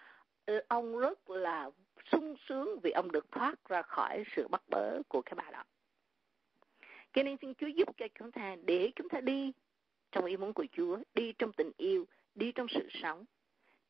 ừ, ông rất là sung sướng vì ông được thoát ra khỏi sự bắt bớ của cái bà đó. Cho nên xin Chúa giúp cho chúng ta để chúng ta đi trong ý muốn của Chúa, đi trong tình yêu, đi trong sự sống,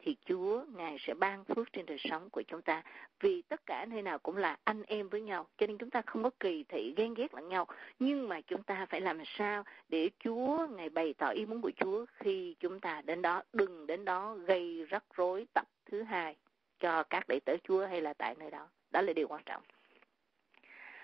thì Chúa Ngài sẽ ban phước trên đời sống của chúng ta. Vì tất cả nơi nào cũng là anh em với nhau, cho nên chúng ta không có kỳ thị ghen ghét lẫn nhau. Nhưng mà chúng ta phải làm sao để Chúa Ngài bày tỏ ý muốn của Chúa khi chúng ta đến đó, đừng đến đó gây rắc rối tập thứ hai cho các đệ tử Chúa hay là tại nơi đó. Đó là điều quan trọng.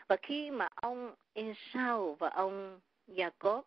Và khi mà ông Esau và ông Jacob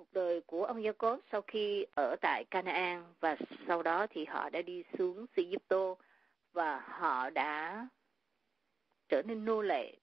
cuộc đời của ông Jacob sau khi ở tại Canaan và sau đó thì họ đã đi xuống Egypto và họ đã trở nên nô lệ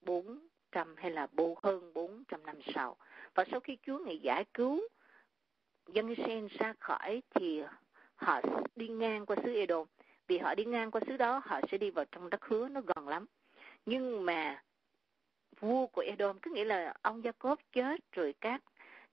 400 hay là bộ hơn 400 năm sau. Và sau khi Chúa ngày giải cứu dân Israel ra khỏi thì họ đi ngang qua xứ Edom. Vì họ đi ngang qua xứ đó họ sẽ đi vào trong đất hứa nó gần lắm. Nhưng mà vua của Edom, cứ nghĩa là ông Jacob chết rồi các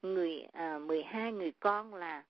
người à, 12 người con là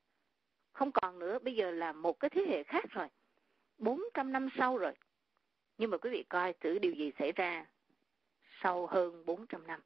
không còn nữa, bây giờ là một cái thế hệ khác rồi. 400 năm sau rồi. Nhưng mà quý vị coi thử điều gì xảy ra sau hơn 400 năm.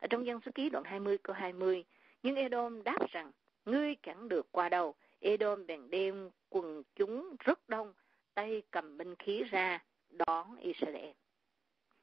Ở trong dân số ký đoạn 20 câu 20, nhưng Edom đáp rằng, ngươi chẳng được qua đâu. Edom bèn đêm quần chúng rất đông, tay cầm binh khí ra đón Israel.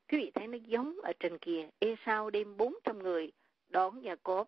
Quý vị thấy nó giống ở trên kia, Esau đêm 400 người đón Jacob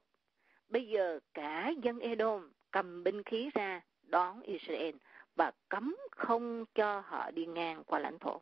Bây giờ cả dân Edom cầm binh khí ra đón Israel và cấm không cho họ đi ngang qua lãnh thổ.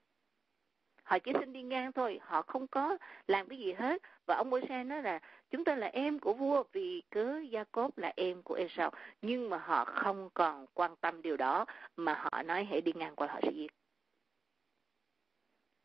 Họ chỉ xin đi ngang thôi, họ không có làm cái gì hết. Và ông Môi-se nói là chúng ta là em của vua vì cớ Gia-cốp là em của Esau. Nhưng mà họ không còn quan tâm điều đó mà họ nói hãy đi ngang qua họ sẽ giết.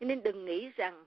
Nên đừng nghĩ rằng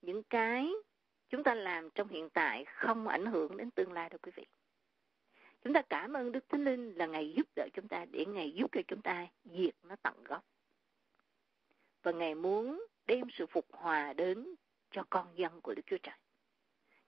những cái chúng ta làm trong hiện tại không ảnh hưởng đến tương lai đâu quý vị. Chúng ta cảm ơn Đức Thánh Linh là ngày giúp đỡ chúng ta để ngày giúp cho chúng ta diệt nó tận gốc. Và Ngài muốn đem sự phục hòa đến cho con dân của Đức Chúa Trời.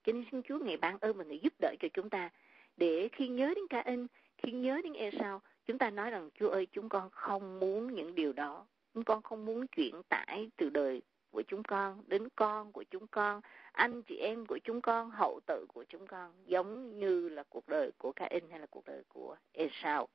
Cho nên xin Chúa ngày ban ơn và ngày giúp đỡ cho chúng ta để khi nhớ đến ca in, khi nhớ đến Esau, chúng ta nói rằng Chúa ơi chúng con không muốn những điều đó. Chúng con không muốn chuyển tải từ đời của chúng con đến con của chúng con, anh chị em của chúng con, hậu tự của chúng con, giống như là cuộc đời của Cain hay là cuộc đời của Esau.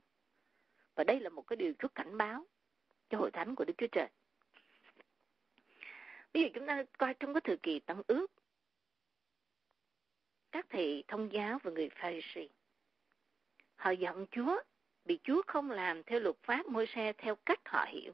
Và đây là một cái điều Chúa cảnh báo cho hội thánh của Đức Chúa Trời. Bây giờ chúng ta coi trong cái thời kỳ tăng ước, các thầy thông giáo và người Pharisee, họ giận Chúa vì Chúa không làm theo luật pháp môi xe theo cách họ hiểu.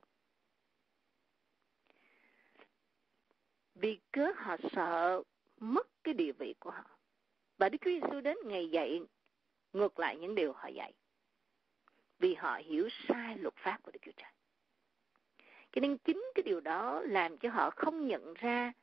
Vì cớ họ sợ mất cái địa vị của họ. Và Đức Chúa Giêsu đến ngày dạy ngược lại những điều họ dạy. Vì họ hiểu sai luật pháp của Đức Chúa Trời. Cho nên chính cái điều đó làm cho họ không nhận ra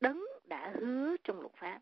đấng đã hứa trong luật pháp.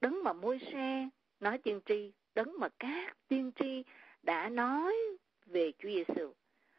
Đấng mà môi xe nói tiên tri, đấng mà các tiên tri đã nói về Chúa Giêsu.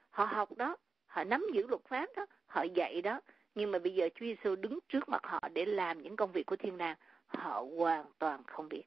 Họ học đó, họ nắm giữ luật pháp đó, họ dạy đó, nhưng mà bây giờ Chúa Giêsu đứng trước mặt họ để làm những công việc của thiên đàng, họ hoàn toàn không biết.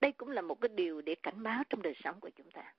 Đây cũng là một cái điều để cảnh báo trong đời sống của chúng ta.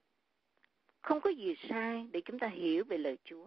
Không có gì sai để chúng ta hiểu về lời Chúa.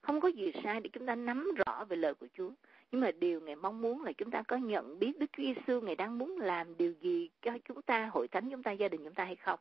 Không có gì sai để chúng ta nắm rõ về lời của Chúa. Nhưng mà điều Ngài mong muốn là chúng ta có nhận biết Đức Chúa Giêsu Ngài đang muốn làm điều gì cho chúng ta, hội thánh chúng ta, gia đình chúng ta hay không.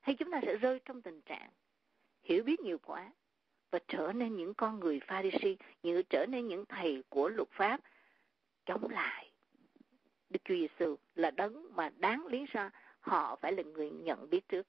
Hay chúng ta sẽ rơi trong tình trạng hiểu biết nhiều quá và trở nên những con người Pharisee, như trở nên những thầy của luật pháp chống lại Đức Chúa Giêsu là đấng mà đáng lý ra họ phải là người nhận biết trước.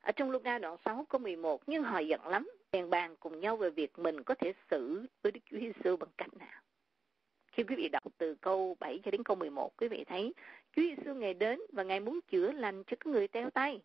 Ở trong Luca đoạn 6 có 11, nhưng họ giận lắm, bèn bàn cùng nhau về việc mình có thể xử với Đức Chúa Giêsu bằng cách nào. Khi quý vị đọc từ câu 7 cho đến câu 11, quý vị thấy Chúa Giêsu ngày đến và Ngài muốn chữa lành cho các người teo tay.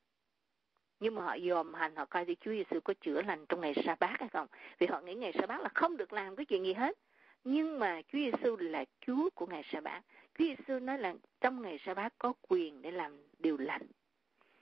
Nhưng mà họ dòm hành, họ coi thì Chúa Giêsu có chữa lành trong ngày sa bát hay không. Vì họ nghĩ ngày sa bát là không được làm cái chuyện gì hết. Nhưng mà Chúa Giêsu là Chúa của ngày sa bát. Chúa Giêsu nói là trong ngày sa bát có quyền để làm điều lành.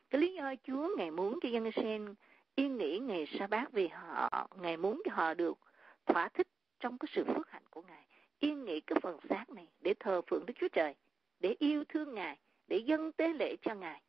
Cái lý do Chúa Ngài muốn cho dân sen yên nghỉ ngày sa bát vì họ, Ngài muốn cho họ được thỏa thích trong cái sự phước hạnh của Ngài. Yên nghỉ cái phần xác này để thờ phượng Đức Chúa Trời, để yêu thương Ngài, để dâng tế lễ cho Ngài.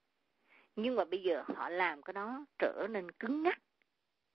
Nhưng mà bây giờ họ làm cái đó trở nên cứng ngắc.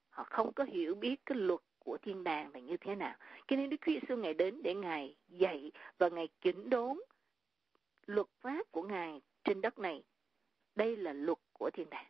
Họ không có hiểu biết cái luật của thiên đàng là như thế nào. Cho nên Đức Chúa Giêsu ngày đến để Ngài dạy và Ngài chỉnh đốn luật pháp của Ngài trên đất này. Đây là luật của thiên đàng.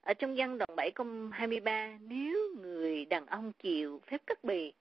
Ở trong văn đoạn 7 câu 23, nếu người đàn ông chịu phép cất bì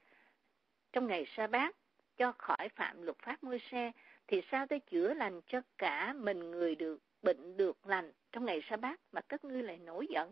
trong ngày sa bát cho khỏi phạm luật pháp môi xe, thì sao tới chữa lành cho cả mình người được bệnh được lành trong ngày sa bát mà các ngươi lại nổi giận?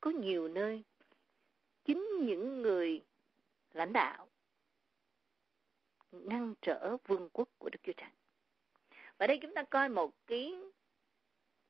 Có nhiều nơi, chính những người lãnh đạo ngăn trở vương quốc của Đức Chúa Trời. Và đây chúng ta coi một cái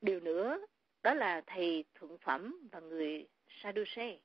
điều nữa, đó là thầy thượng phẩm và người Sadducee.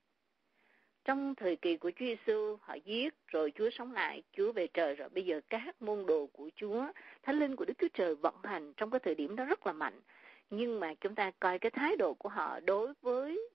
Trong thời kỳ của Chúa Giêsu, họ giết rồi Chúa sống lại, Chúa về trời rồi bây giờ các môn đồ của Chúa, Thánh linh của Đức Chúa Trời vận hành trong cái thời điểm đó rất là mạnh. Nhưng mà chúng ta coi cái thái độ của họ đối với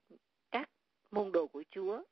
các môn đồ của Chúa.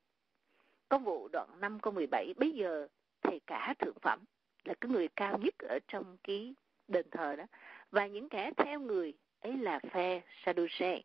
Công vụ đoạn 5 câu 17, bây giờ thầy cả thượng phẩm là cái người cao nhất ở trong cái đền thờ đó. Và những kẻ theo người ấy là phe Sadducee.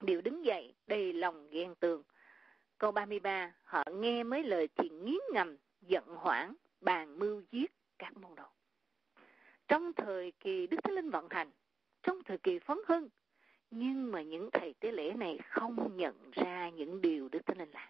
Đều đứng dậy đầy lòng ghen tường. Câu 33, họ nghe mấy lời thì nghiến ngầm, giận hoảng, bàn mưu giết các môn đồ. Trong thời kỳ Đức Thánh Linh vận hành, trong thời kỳ phấn hưng, nhưng mà những thầy tế lễ này không nhận ra những điều Đức Thánh Linh làm.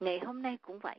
Ngày hôm nay cũng vậy.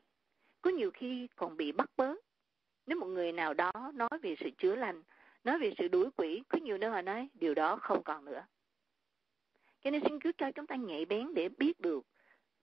Có nhiều khi còn bị bắt bớ. Nếu một người nào đó nói về sự chữa lành, nói về sự đuổi quỷ, có nhiều nơi họ nói điều đó không còn nữa. Cho nên xin cứ cho chúng ta nhạy bén để biết được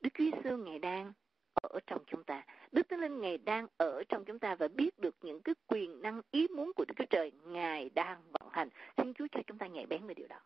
Đức Chúa Giêsu ngày đang ở trong chúng ta. Đức Thánh Linh ngài đang ở trong chúng ta và biết được những cái quyền năng ý muốn của Đức Chúa Trời Ngài đang vận hành. Xin Chúa cho chúng ta nhạy bén về điều đó.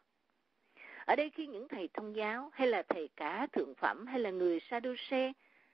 Ở đây khi những thầy thông giáo hay là thầy cả thượng phẩm hay là người Sadduce,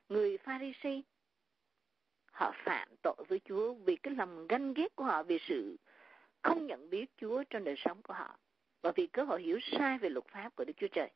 người Pharisee, họ phạm tội với Chúa vì cái lòng ganh ghét của họ vì sự không nhận biết Chúa trong đời sống của họ và vì cơ họ hiểu sai về luật pháp của Đức Chúa Trời.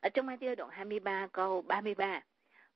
Ở trong Matthew đoạn 23 câu 33,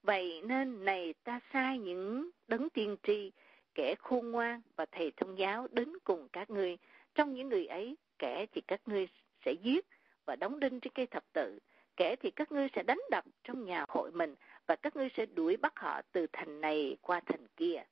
Vậy nên này ta sai những đấng tiên tri kẻ khôn ngoan và thầy thông giáo đến cùng các ngươi. Trong những người ấy, kẻ thì các ngươi sẽ giết và đóng đinh trên cây thập tự, kẻ thì các ngươi sẽ đánh đập trong nhà hội mình và các ngươi sẽ đuổi bắt họ từ thành này qua thành kia.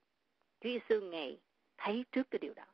Chúa Giêsu ngày thấy trước cái điều đó.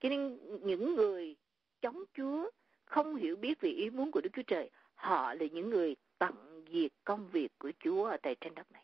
Cho nên những người chống Chúa không hiểu biết về ý muốn của Đức Chúa Trời, họ là những người tận diệt công việc của Chúa ở tại trên đất này.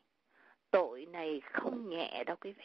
Tội này không nhẹ đâu quý vị.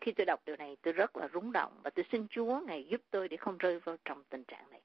Khi tôi đọc điều này tôi rất là rúng động và tôi xin Chúa Ngài giúp tôi để không rơi vào trong tình trạng này.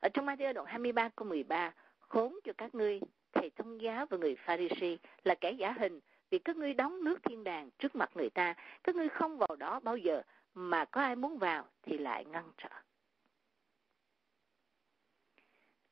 Ở trong Matthew đoạn 23 câu 13, khốn cho các ngươi, thầy thông giáo và người Pharisee là kẻ giả hình vì các ngươi đóng nước thiên đàng trước mặt người ta, các ngươi không vào đó bao giờ, mà có ai muốn vào thì lại ngăn trở.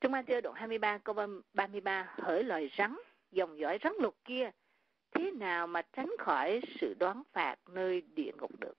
Trong Matthew đoạn 23 câu 33 hỡi loài rắn, dòng dõi rắn lục kia, thế nào mà tránh khỏi sự đoán phạt nơi địa ngục được.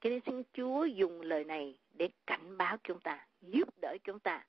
Cho nên xin Chúa dùng lời này để cảnh báo chúng ta, giúp đỡ chúng ta.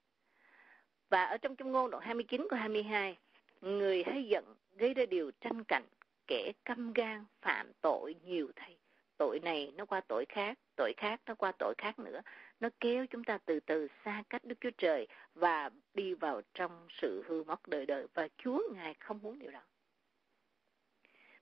Và ở trong trong ngôn đoạn 29 của 22, người hay giận gây ra điều tranh cạnh, kẻ căm gan phạm tội nhiều thầy. Tội này nó qua tội khác, tội khác nó qua tội khác nữa. Nó kéo chúng ta từ từ xa cách Đức Chúa Trời và đi vào trong sự hư mất đời đời. Và Chúa Ngài không muốn điều đó.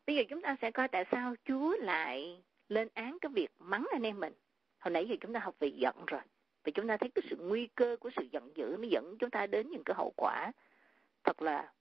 Bây giờ chúng ta sẽ coi tại sao Chúa lại lên án cái việc mắng anh em mình. Hồi nãy giờ chúng ta học về giận rồi. Và chúng ta thấy cái sự nguy cơ của sự giận dữ nó dẫn chúng ta đến những cái hậu quả thật là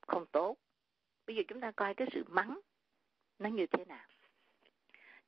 không tốt. Bây giờ chúng ta coi cái sự mắng nó như thế nào.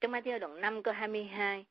Trong Matthew đoạn 5 câu 22,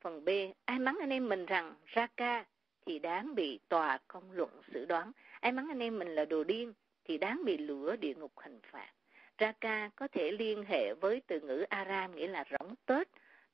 phần B, ai mắng anh em mình rằng ra ca thì đáng bị tòa công luận xử đoán. Ai mắng anh em mình là đồ điên thì đáng bị lửa địa ngục hình phạt. Raka có thể liên hệ với từ ngữ Aram nghĩa là rỗng tết,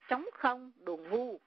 trống không, đồ ngu.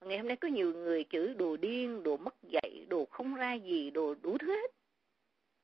Ngày hôm nay có nhiều người chữ đồ điên, đồ mất dạy, đồ không ra gì, đồ đủ thứ hết.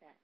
Dạ.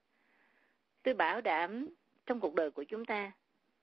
Tôi bảo đảm trong cuộc đời của chúng ta,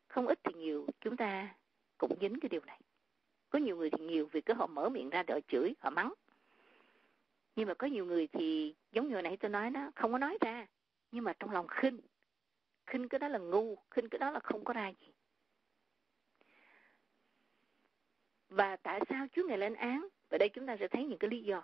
không ít thì nhiều, chúng ta cũng dính cái điều này. Có nhiều người thì nhiều vì cứ họ mở miệng ra đợi chửi, họ mắng. Nhưng mà có nhiều người thì giống như hồi nãy tôi nói đó, không có nói ra. Nhưng mà trong lòng khinh, khinh cái đó là ngu khinh cái đó là không có ra gì. Và tại sao Chúa Ngài lên án? Và đây chúng ta sẽ thấy những cái lý do.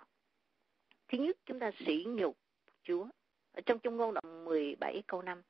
Thứ nhất chúng ta sỉ nhục Chúa. Ở trong trong ngôn đoạn 17 câu 5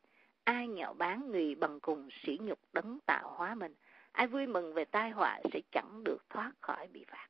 ai nhạo báng người bằng cùng sỉ nhục đấng tạo hóa mình ai vui mừng về tai họa sẽ chẳng được thoát khỏi bị phạt.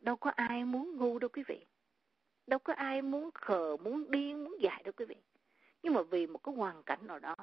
Đâu có ai muốn ngu đâu quý vị. Đâu có ai muốn khờ, muốn điên, muốn dại đâu quý vị. Nhưng mà vì một cái hoàn cảnh nào đó,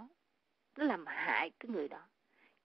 nó làm hại cái người đó.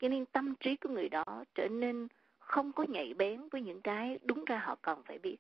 Cho nên tâm trí của người đó trở nên không có nhạy bén với những cái đúng ra họ cần phải biết.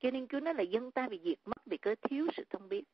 Cho nên Chúa nói là dân ta bị diệt mất vì cơ thiếu sự thông biết.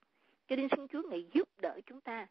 Cho nên xin Chúa ngài giúp đỡ chúng ta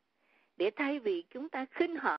để thay vì chúng ta khinh họ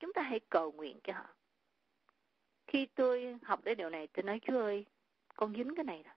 chúng ta hãy cầu nguyện cho họ. Khi tôi học đến điều này, tôi nói, Chúa ơi, con dính cái này rồi.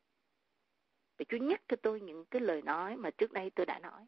Để Chúa nhắc cho tôi những cái lời nói mà trước đây tôi đã nói.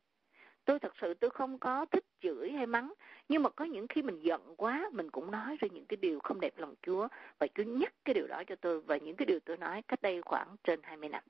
Tôi thật sự tôi không có thích chửi hay mắng, nhưng mà có những khi mình giận quá, mình cũng nói ra những cái điều không đẹp lòng Chúa, và Chúa nhắc cái điều đó cho tôi, và những cái điều tôi nói cách đây khoảng trên 20 năm.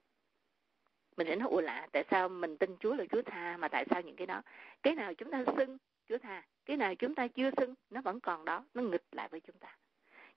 Mình sẽ nói ủa lạ, tại sao mình tin Chúa là Chúa tha, mà tại sao những cái đó? Cái nào chúng ta xưng Chúa tha? Cái nào chúng ta chưa xưng, nó vẫn còn đó, nó nghịch lại với chúng ta.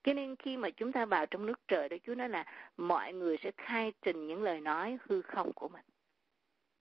Cho nên khi mà chúng ta vào trong nước trời đó, Chúa nói là mọi người sẽ khai trình những lời nói hư không của mình.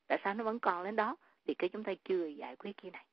Tại sao nó vẫn còn lên đó? Thì cái chúng ta chưa giải quyết cái này.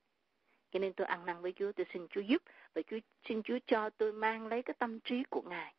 Cho nên tôi ăn năn với Chúa, tôi xin Chúa giúp và Chúa, xin Chúa cho tôi mang lấy cái tâm trí của Ngài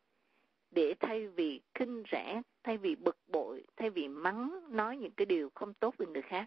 để thay vì khinh rẻ, thay vì bực bội, thay vì mắng, nói những cái điều không tốt về người khác,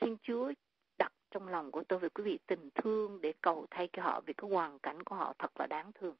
xin Chúa trong lòng của tôi với quý vị tình thương để cầu thay cho họ vì cái hoàn cảnh của họ thật là đáng thương.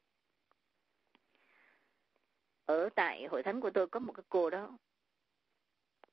Ở tại hội thánh của tôi có một cái cô đó.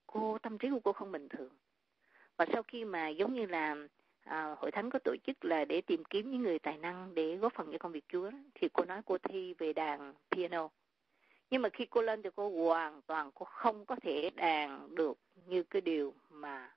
Cô tâm trí của cô không bình thường. Và sau khi mà giống như là à, hội thánh có tổ chức là để tìm kiếm những người tài năng để góp phần cho công việc Chúa thì cô nói cô thi về đàn piano. Nhưng mà khi cô lên thì cô hoàn toàn cô không có thể đàn được như cái điều mà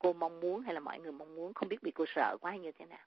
cô mong muốn hay là mọi người mong muốn không biết bị cô sợ quá hay như thế nào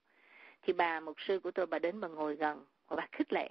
thì bà mục sư của tôi bà đến bà ngồi gần và bà khích lệ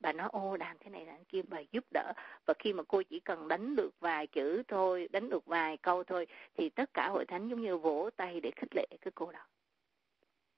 bà nói ô làm thế này làm kia bà giúp đỡ và khi mà cô chỉ cần đánh được vài chữ thôi đánh được vài câu thôi thì tất cả hội thánh giống như vỗ tay để khích lệ cái cô đó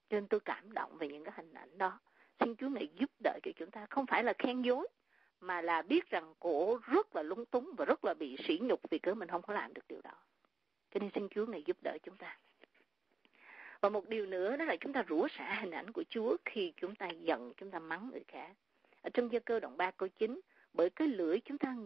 Cho nên tôi cảm động về những cái hình ảnh đó. Xin Chúa Ngài giúp đỡ cho chúng ta. Không phải là khen dối, mà là biết rằng cổ rất là lúng túng và rất là bị sỉ nhục vì cớ mình không có làm được điều đó. Cho nên xin Chúa Ngài giúp đỡ chúng ta. Và một điều nữa đó là chúng ta rủa xả hình ảnh của Chúa khi chúng ta giận, chúng ta mắng người khác. Ở trong gia cơ đoạn 3 câu 9, bởi cái lưỡi chúng ta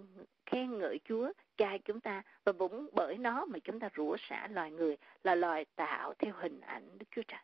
khen ngợi Chúa, cha chúng ta, và cũng bởi nó mà chúng ta rủa xả loài người là loài tạo theo hình ảnh Đức Chúa Trời.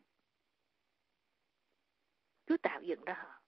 Chúa tạo dựng ra họ.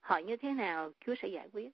Họ như thế nào Chúa sẽ giải quyết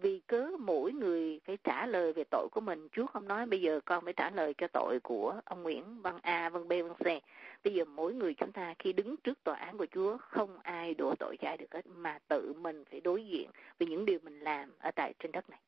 vì cớ mỗi người phải trả lời về tội của mình, Chúa không nói bây giờ con phải trả lời cho tội của ông Nguyễn văn A, văn B, văn C. Bây giờ mỗi người chúng ta khi đứng trước tòa án của Chúa, không ai đổ tội cho ai được hết, mà tự mình phải đối diện với những điều mình làm ở tại trên đất này.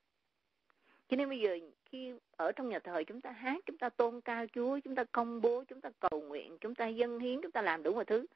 Cho nên bây giờ khi ở trong nhà thờ chúng ta hát, chúng ta tôn cao Chúa, chúng ta công bố, chúng ta cầu nguyện, chúng ta dâng hiến, chúng ta làm đủ mọi thứ,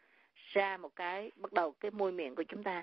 ra một cái, bắt đầu cái môi miệng của chúng ta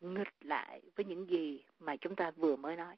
nghịch lại với những gì mà chúng ta vừa mới nói.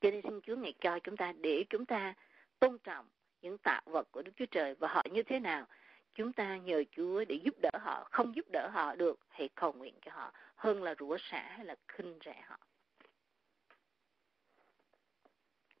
Cho nên xin Chúa ngày cho chúng ta để chúng ta tôn trọng những tạo vật của Đức Chúa Trời và họ như thế nào. Chúng ta nhờ Chúa để giúp đỡ họ, không giúp đỡ họ được, hãy cầu nguyện cho họ hơn là rủa xả hay là khinh rẻ họ.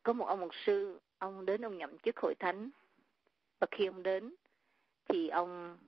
Có một ông mục sư, ông đến ông nhậm chức hội thánh và khi ông đến thì ông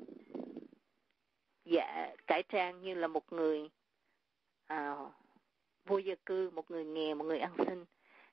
dạ cải trang như là một người à, vô gia cư một người nghèo một người ăn xin.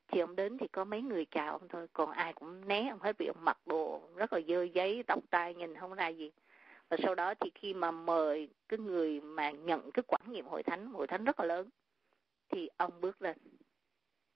Thì ông đến thì có mấy người chào ông thôi. Còn ai cũng né ông hết vì ông mặc đồ rất là dơ giấy tóc tai nhìn không ra gì. Và sau đó thì khi mà mời cái người mà nhận cái quản nghiệm hội thánh hội thánh rất là lớn thì ông bước lên.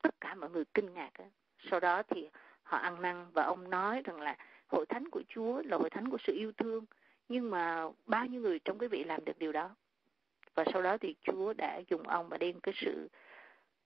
Tất cả mọi người kinh ngạc đó. sau đó thì họ ăn năn và ông nói rằng là hội thánh của Chúa là hội thánh của sự yêu thương nhưng mà bao nhiêu người trong quý vị làm được điều đó? Và sau đó thì Chúa đã dùng ông và đem cái sự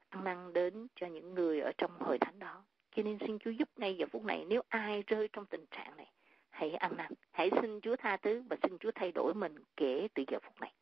ăn năn đến cho những người ở trong hội thánh đó. Cho nên xin Chúa giúp ngay giờ phút này nếu ai rơi trong tình trạng này, hãy ăn năn, hãy xin Chúa tha thứ và xin Chúa thay đổi mình kể từ giờ phút này.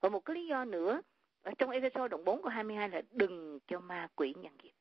Và một cái lý do nữa, ở trong Ephesos đoạn 4 câu 22 là đừng cho ma quỷ nhận nghiệp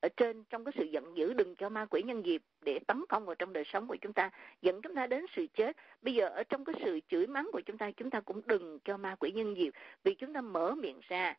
ở trên trong cái sự giận dữ đừng cho ma quỷ nhân dịp để tấn công vào trong đời sống của chúng ta, dẫn chúng ta đến sự chết. Bây giờ ở trong cái sự chửi mắng của chúng ta chúng ta cũng đừng cho ma quỷ nhân dịp, vì chúng ta mở miệng ra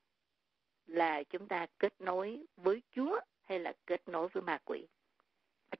là chúng ta kết nối với Chúa hay là kết nối với ma quỷ.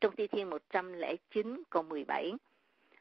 Trong Thi Thiên 109 câu 17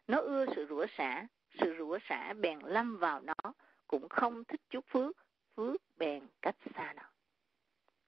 nó ưa sự rủa xả, sự rủa xả bèn lâm vào nó, cũng không thích chút phước phước bèn cách xa nó.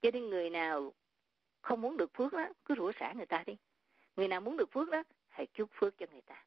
Cho nên người nào không muốn được phước đó cứ rủa xả người ta đi. Người nào muốn được phước đó, hãy chúc phước cho người ta.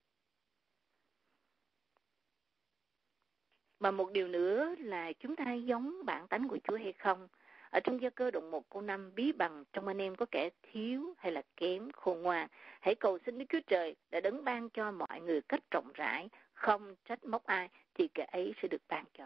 Mà một điều nữa là chúng ta giống bản tánh của Chúa hay không? Ở trong gia cơ đoạn một câu năm, bí bằng trong anh em có kẻ thiếu hay là kém khôn ngoan? Hãy cầu xin Đức Chúa Trời đã đấng ban cho mọi người cách rộng rãi, không trách móc ai thì kẻ ấy sẽ được ban cho.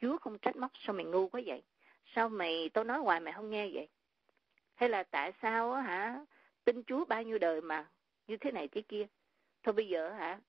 Chúa không trách móc sao mày ngu quá vậy? Sao mày tôi nói hoài mày không nghe vậy? Hay là tại sao á hả? Tin Chúa bao nhiêu đời mà như thế này thế kia? Thôi bây giờ hả,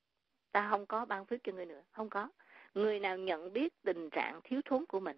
ta không có ban phước cho người nữa. Không có. Người nào nhận biết tình trạng thiếu thốn của mình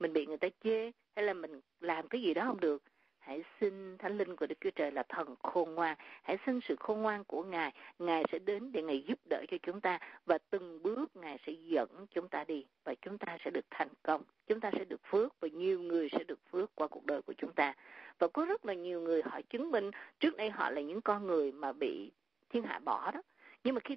mình bị người ta chê hay là mình làm cái gì đó không được, hãy xin thánh linh của đức chúa trời là thần khôn ngoan. Hãy xin sự khôn ngoan của ngài. Ngài sẽ đến để ngài giúp đỡ cho chúng ta và từng bước ngài sẽ dẫn chúng ta đi và chúng ta sẽ được thành công, chúng ta sẽ được phước và nhiều người sẽ được phước qua cuộc đời của chúng ta và có rất là nhiều người họ chứng minh trước đây họ là những con người mà bị thiên hạ bỏ đó. Nhưng mà khi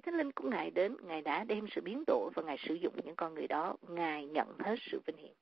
thánh linh của ngài đến, ngài đã đem sự biến đổi và ngài sử dụng những con người đó, ngài nhận hết sự vinh hiển.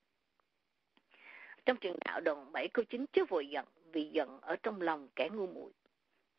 Trong trường đạo đoạn 7 câu 9 trước vội giận, vì giận ở trong lòng kẻ ngu muội.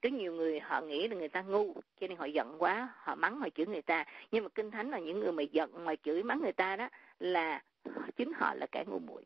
Có nhiều người họ nghĩ là người ta ngu, cho nên họ giận quá, họ mắng, họ chửi người ta. Nhưng mà kinh thánh là những người mà giận, mà chửi, mắng người ta đó, là chính họ là kẻ ngu muội.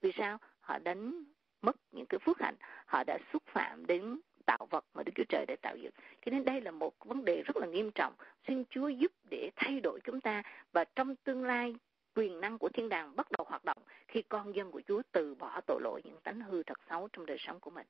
Vì sao? Họ đánh mất những cái phước hạnh họ đã xúc phạm đến tạo vật mà Đức Chúa Trời đã tạo dựng. Cho nên đây là một vấn đề rất là nghiêm trọng. Xin Chúa giúp để thay đổi chúng ta và trong tương lai quyền năng của thiên đàng bắt đầu hoạt động khi con dân của Chúa từ bỏ tội lỗi những tánh hư thật xấu trong đời sống của mình.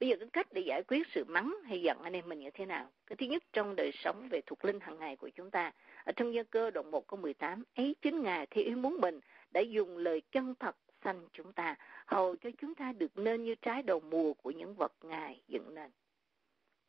Bây giờ cái cách để giải quyết sự mắng hay giận anh em mình như thế nào? Cái thứ nhất trong đời sống về thuộc linh hàng ngày của chúng ta. Ở trong gia cơ đoạn 1 câu 18, ấy chính Ngài thì ý muốn mình đã dùng lời chân thật sanh chúng ta, hầu cho chúng ta được nên như trái đầu mùa của những vật Ngài dựng nên.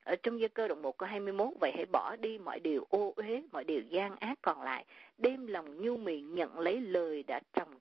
ở trong gia cơ đoạn 1 câu 21 vậy hãy bỏ đi mọi điều ô uế mọi điều gian ác còn lại đem lòng nhu mì nhận lấy lời đã trồng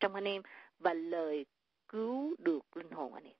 trong anh em và lời cứu được linh hồn anh em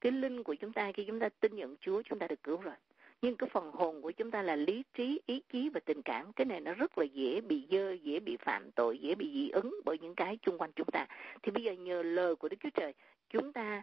cái linh của chúng ta khi chúng ta tin nhận Chúa chúng ta được cứu rồi nhưng cái phần hồn của chúng ta là lý trí, ý chí và tình cảm. Cái này nó rất là dễ bị dơ, dễ bị phạm tội, dễ bị dị ứng bởi những cái chung quanh chúng ta. Thì bây giờ nhờ lời của Đức Chúa Trời, chúng ta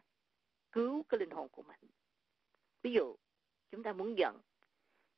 cứu cái linh hồn của mình. Ví dụ, chúng ta muốn giận,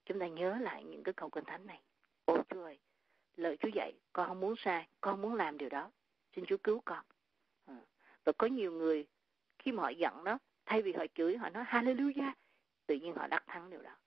chúng ta nhớ lại những cái câu kinh thánh này. Ô Chúa ơi, lời Chúa dạy, con không muốn sai, con muốn làm điều đó. Xin Chúa cứu con. Ừ. và có nhiều người, khi mà họ giận đó thay vì họ chửi, họ nói, hallelujah, tự nhiên họ đắc thắng điều đó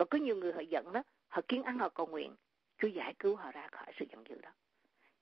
và có nhiều người họ giận đó họ kiến ăn họ cầu nguyện Chúa giải cứu họ ra khỏi sự giận dữ đó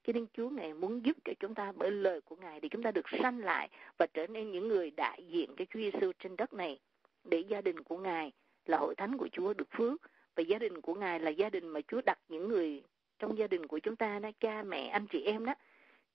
cho nên Chúa Ngài muốn giúp cho chúng ta bởi lời của Ngài để chúng ta được sanh lại và trở nên những người đại diện cho Chúa Giêsu trên đất này để gia đình của Ngài là hội thánh của Chúa được phước và gia đình của Ngài là gia đình mà Chúa đặt những người trong gia đình của chúng ta đó, cha mẹ, anh chị em đó.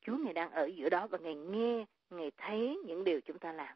Chúa Ngài đang ở giữa đó và Ngài nghe, Ngài thấy những điều chúng ta làm.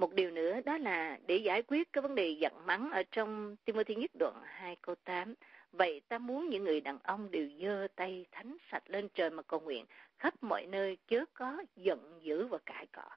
Một điều nữa đó là để giải quyết cái vấn đề giận mắng ở trong Timothy nhất đoạn 2 câu 8. Vậy ta muốn những người đàn ông đều dơ tay thánh sạch lên trời mà cầu nguyện khắp mọi nơi chớ có giận dữ và cãi cọ.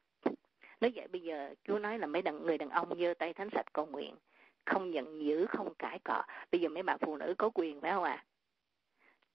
Nói vậy bây giờ Chúa nói là mấy đàn, người đàn ông dơ tay thánh sạch cầu nguyện không giận dữ, không cãi cọ. Bây giờ mấy bạn phụ nữ có quyền phải không ạ? À?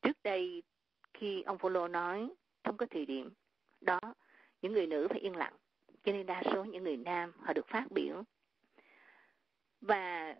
Trước đây khi ông Phaolô nói không có thời điểm đó những người nữ phải yên lặng cho nên đa số những người nam họ được phát biểu. Và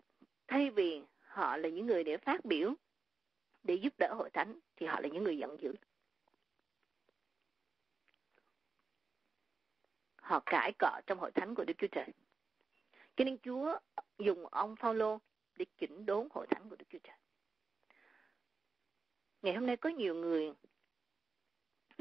thay vì họ là những người để phát biểu, để giúp đỡ hội thánh, thì họ là những người giận dữ. Họ cãi cọ trong hội thánh của Đức Chúa Trời. Cho nên Chúa dùng ông Phaolô để chỉnh đốn hội thánh của Đức Chúa Trời. Ngày hôm nay có nhiều người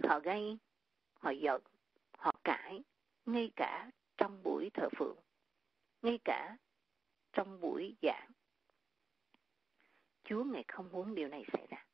họ gây họ giận, họ cãi ngay cả trong buổi thờ phượng, ngay cả trong buổi giảng. Chúa Ngài không muốn điều này xảy ra.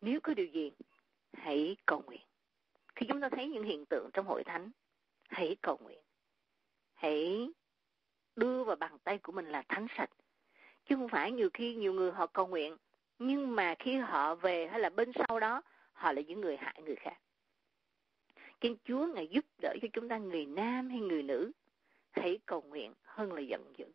Nếu có điều gì, hãy cầu nguyện. Khi chúng ta thấy những hiện tượng trong hội thánh, hãy cầu nguyện. Hãy đưa vào bàn tay của mình là thánh sạch. Chứ không phải nhiều khi nhiều người họ cầu nguyện, nhưng mà khi họ về hay là bên sau đó, họ là những người hại người khác. Kinh Chúa Ngài giúp đỡ cho chúng ta người nam hay người nữ. Hãy cầu nguyện hơn là giận dữ.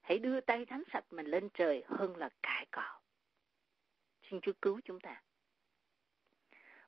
Hãy đưa tay thánh sạch mình lên trời hơn là cãi cọ. Xin Chúa cứu chúng ta.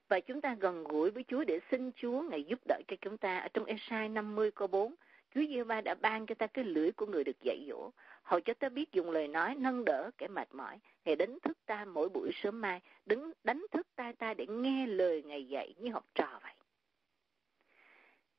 Và chúng ta gần gũi với Chúa để xin Chúa Ngài giúp đỡ cho chúng ta. Ở trong Esai 50 câu 4, Chúa giê va đã ban cho ta cái lưỡi của người được dạy dỗ, hầu cho ta biết dùng lời nói nâng đỡ kẻ mệt mỏi. Ngài đánh thức ta mỗi buổi sớm mai, đứng đánh thức ta ta để nghe lời Ngài dạy như học trò vậy.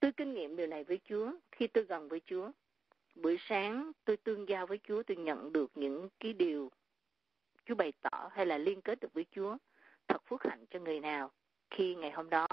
Tôi kinh nghiệm điều này với Chúa khi tôi gần với Chúa. Buổi sáng tôi tương giao với Chúa, tôi nhận được những cái điều Chúa bày tỏ hay là liên kết được với Chúa. Thật phước hạnh cho người nào khi ngày hôm đó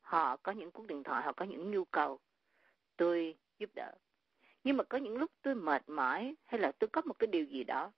họ có những cuộc điện thoại, họ có những nhu cầu, tôi giúp đỡ. Nhưng mà có những lúc tôi mệt mỏi hay là tôi có một cái điều gì đó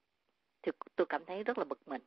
thì tôi cảm thấy rất là bực mình.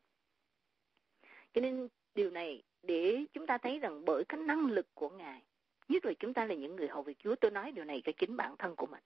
Cho nên điều này để chúng ta thấy rằng bởi cái năng lực của Ngài, nhất là chúng ta là những người hầu việc Chúa, tôi nói điều này cho chính bản thân của mình.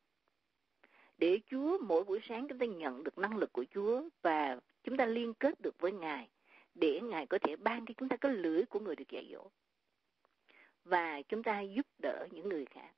Để Chúa mỗi buổi sáng chúng ta nhận được năng lực của Chúa và chúng ta liên kết được với Ngài để Ngài có thể ban cho chúng ta cái lưỡi của người được dạy dỗ. Và chúng ta giúp đỡ những người khác.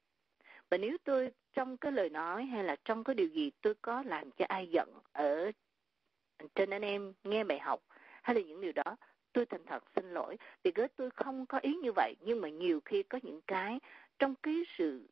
Và nếu tôi trong cái lời nói hay là trong cái điều gì tôi có làm cho ai giận ở trên anh em nghe bài học hay là những điều đó, tôi thành thật xin lỗi vì cái tôi không có ý như vậy nhưng mà nhiều khi có những cái trong cái sự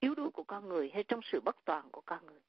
yếu đuối của con người hay trong sự bất toàn của con người.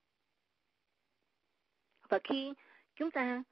Và khi chúng ta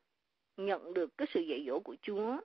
nhận được cái sự dạy dỗ của Chúa,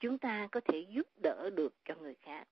chúng ta có thể giúp đỡ được cho người khác.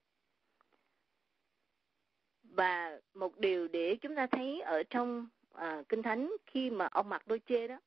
Và một điều để chúng ta thấy ở trong à, Kinh Thánh khi mà ông mặc đôi chê đó,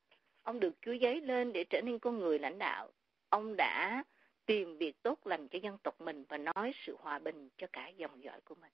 ông được Chúa giấy lên để trở nên con người lãnh đạo. Ông đã tìm việc tốt lành cho dân tộc mình và nói sự hòa bình cho cả dòng dõi của mình.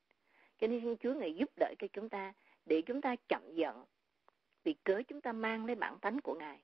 Cho nên Chúa Ngài giúp đỡ cho chúng ta để chúng ta chậm giận vì cớ chúng ta mang lấy bản tánh của Ngài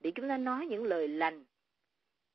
để chúng ta nói những lời lành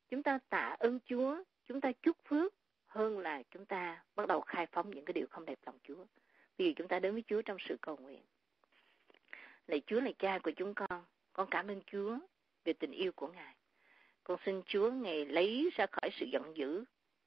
chúng ta tạ ơn Chúa chúng ta chúc phước hơn là chúng ta bắt đầu khai phóng những cái điều không đẹp lòng Chúa Vì chúng ta đến với Chúa trong sự cầu nguyện. Lạy Chúa là cha của chúng con. Con cảm ơn Chúa về tình yêu của Ngài. Con xin Chúa Ngài lấy ra khỏi sự giận dữ,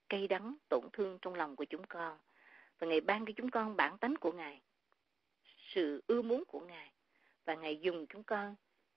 cay đắng, tổn thương trong lòng của chúng con. Và Ngài ban cho chúng con bản tánh của Ngài, sự ưa muốn của Ngài. Và Ngài dùng chúng con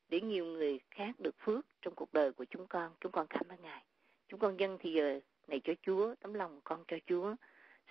để nhiều người khác được phước trong cuộc đời của chúng con. Chúng con cảm ơn Ngài. Chúng con dân thì giờ này cho Chúa, tấm lòng con cho Chúa.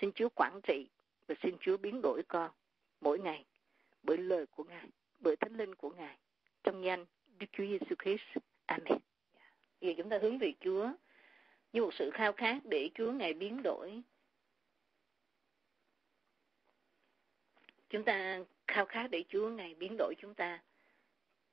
Xin Chúa quản trị và xin Chúa biến đổi con mỗi ngày bởi lời của Ngài, bởi thánh linh của Ngài. Trong danh Đức Chúa Giêsu Christ. Amen. Giờ chúng ta hướng về Chúa như một sự khao khát để Chúa Ngài biến đổi. Chúng ta khao khát để Chúa Ngài biến đổi chúng ta.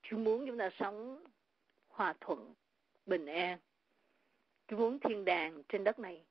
Chúa muốn chúng ta sống hòa thuận, bình an. Chúa muốn thiên đàng trên đất này.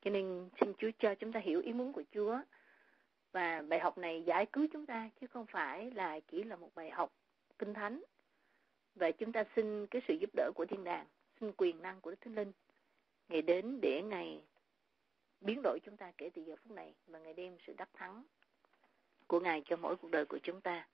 Cho nên xin Chúa cho chúng ta hiểu ý muốn của Chúa. Và bài học này giải cứu chúng ta chứ không phải là chỉ là một bài học kinh thánh. Và chúng ta xin cái sự giúp đỡ của thiên đàng, xin quyền năng của Đức Thánh Linh. Ngày đến để ngày biến đổi chúng ta kể từ giờ phút này và ngày đêm sự đắc thắng của Ngài cho mỗi cuộc đời của chúng ta.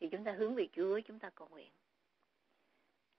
Thì chúng ta hướng về Chúa, chúng ta cầu nguyện.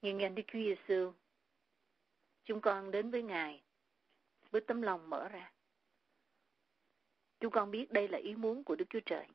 Nhưng danh Đức Chúa Giêsu, chúng con đến với Ngài với tấm lòng mở ra. Chúng con biết đây là ý muốn của Đức Chúa Trời.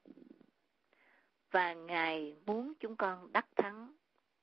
Và Ngài muốn chúng con đắc thắng,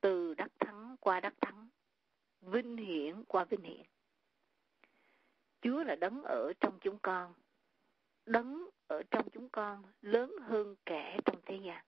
từ đắc thắng qua đắc thắng, vinh hiển qua vinh hiển. Chúa là đấng ở trong chúng con, đấng ở trong chúng con lớn hơn kẻ trong thế gian.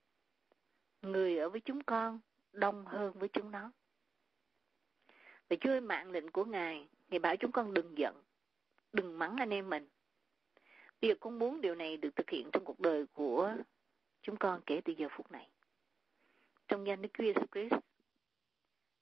Người ở với chúng con đông hơn với chúng nó. Và chơi mạng lệnh của Ngài, Ngài bảo chúng con đừng giận, đừng mắng anh em mình. Bây giờ con muốn điều này được thực hiện trong cuộc đời của chúng con kể từ giờ phút này. Trong danh Đức Chúa Jesus Christ,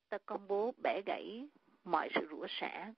ta công bố bẻ gãy mọi sự rủa xả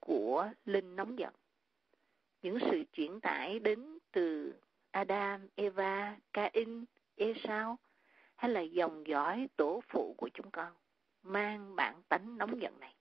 của linh nóng giận. Những sự chuyển tải đến từ Adam, Eva, Cain, Esau hay là dòng dõi tổ phụ của chúng con mang bản tánh nóng giận này.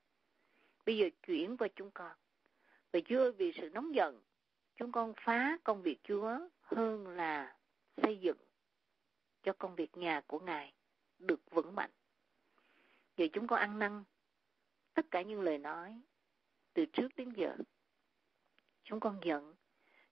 Bây giờ chuyển qua chúng con. Và Chúa vì sự nóng giận, chúng con phá công việc Chúa hơn là xây dựng cho công việc nhà của Ngài được vững mạnh. Giờ chúng con ăn năn tất cả những lời nói từ trước đến giờ. Chúng con giận,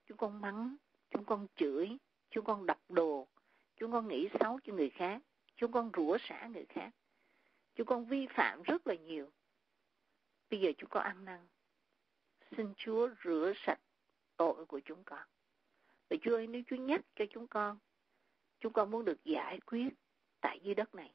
chúng con mắng, chúng con chửi, chúng con đập đồ, chúng con nghĩ xấu cho người khác, chúng con rủa xả người khác. Chúng con vi phạm rất là nhiều. Bây giờ chúng con ăn năn. Xin Chúa rửa sạch tội của chúng con. Và Chúa ơi, nếu Chúa nhắc cho chúng con, chúng con muốn được giải quyết tại dưới đất này.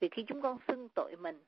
Vì khi chúng con xưng tội mình,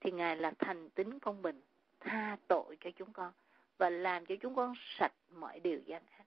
thì Ngài là thành tính công bình, tha tội cho chúng con và làm cho chúng con sạch mọi điều gian ác.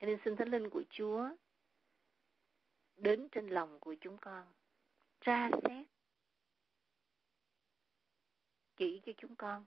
Cho nên xin Thánh Linh của Chúa đến trên lòng của chúng con, tra xét, chỉ cho chúng con.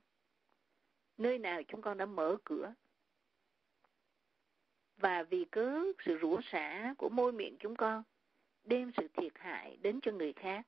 Nơi nào chúng con đã mở cửa. Và vì cớ sự rủa xả của môi miệng chúng con, đem sự thiệt hại đến cho người khác,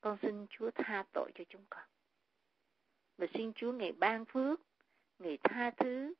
con xin Chúa tha tội cho chúng con. Và xin Chúa ngày ban phước, ngày tha thứ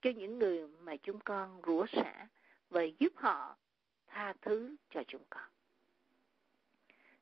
cho những người mà chúng con rủa xả và giúp họ tha thứ cho chúng con.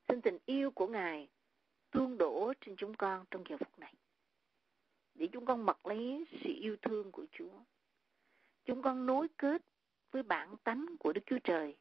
Xin tình yêu của Ngài tuôn đổ trên chúng con trong giờ phút này để chúng con mặc lấy sự yêu thương của Chúa. Chúng con nối kết với bản tánh của Đức Chúa Trời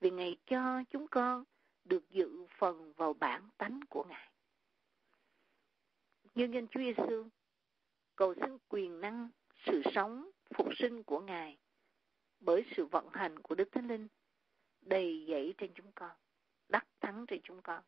vì Ngài cho chúng con được dự phần vào bản tánh của Ngài. Nhân danh Chúa Giêsu, cầu xin quyền năng, sự sống, phục sinh của Ngài bởi sự vận hành của Đức Thánh Linh đầy dẫy trên chúng con, đắc thắng trên chúng con.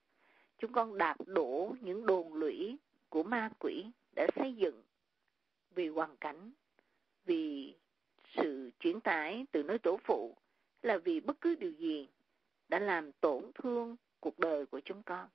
Chúng con đạp đổ những đồn lũy của ma quỷ đã xây dựng vì hoàn cảnh, vì sự chuyển tải từ nơi tổ phụ, là vì bất cứ điều gì đã làm tổn thương cuộc đời của chúng con.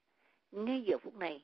Ngay giờ phút này,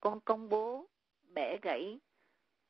con công bố, bẻ gãy,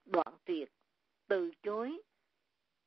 đoạn tuyệt, từ chối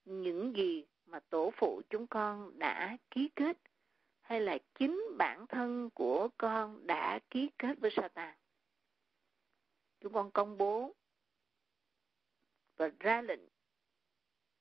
những gì mà tổ phụ chúng con đã ký kết hay là chính bản thân của con đã ký kết với Satan. Chúng con công bố và ra lệnh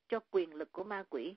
cho quyền lực của ma quỷ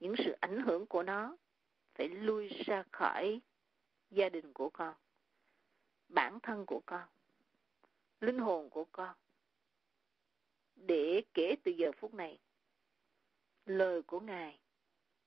những sự ảnh hưởng của nó phải lui ra khỏi gia đình của con, bản thân của con, linh hồn của con. Để kể từ giờ phút này, lời của Ngài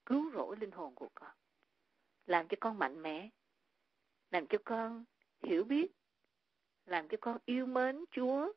cứu rỗi linh hồn của con, làm cho con mạnh mẽ, làm cho con hiểu biết, làm cho con yêu mến Chúa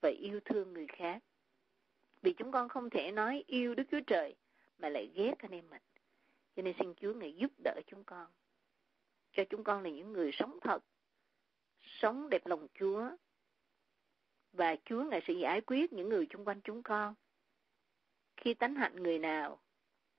và yêu thương người khác. Vì chúng con không thể nói yêu Đức Chúa Trời mà lại ghét anh em mình. Cho nên xin Chúa Ngài giúp đỡ chúng con. Cho chúng con là những người sống thật, sống đẹp lòng Chúa. Và Chúa Ngài sẽ giải quyết những người chung quanh chúng con. Khi tánh hạnh người nào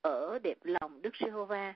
ở đẹp lòng Đức Giê-hô-va,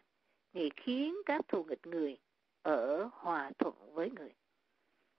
Ngài khiến các thù nghịch người ở hòa thuận với người.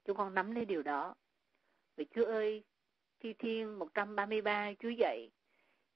Chúng con nắm lấy điều đó. Vì Chúa ơi, Thi Thiên 133 Chúa dạy,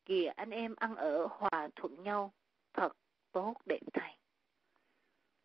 kìa anh em ăn ở hòa thuận nhau, thật tốt đẹp thay.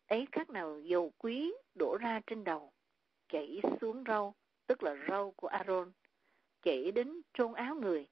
Ấy khác nào dầu quý đổ ra trên đầu, chảy xuống râu, tức là râu của Aaron, chảy đến trôn áo người.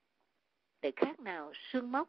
Để khác nào sương móc,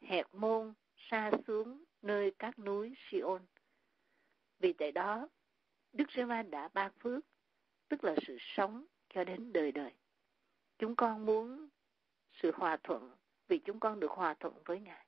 hẹp môn, xa xuống nơi các núi Sion. Vì tại đó, Đức giê đã ban phước, tức là sự sống cho đến đời đời. Chúng con muốn sự hòa thuận vì chúng con được hòa thuận với Ngài.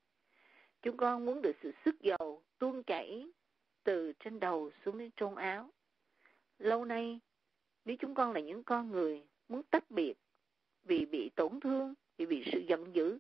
Chúng con muốn được sự sức dầu tuôn chảy từ trên đầu xuống đến trôn áo. Lâu nay, nếu chúng con là những con người muốn tách biệt vì bị tổn thương, vì bị sự giận dữ,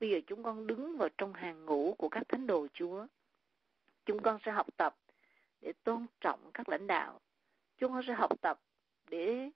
bây giờ chúng con đứng vào trong hàng ngũ của các thánh đồ Chúa. Chúng con sẽ học tập để tôn trọng các lãnh đạo. Chúng con sẽ học tập để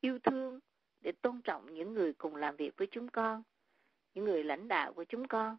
yêu thương, để tôn trọng những người cùng làm việc với chúng con, những người lãnh đạo của chúng con.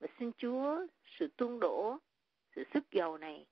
Và xin Chúa sự tuôn đổ, sự sức giàu này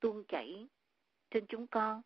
tuôn chảy trên chúng con,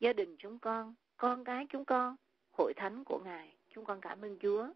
gia đình chúng con, con cái chúng con, hội thánh của Ngài. Chúng con cảm ơn Chúa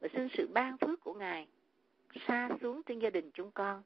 và xin sự ban phước của Ngài xa xuống trên gia đình chúng con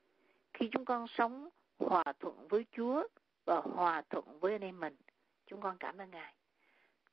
khi chúng con sống hòa thuận với Chúa và hòa thuận với anh em mình. Chúng con cảm ơn Ngài.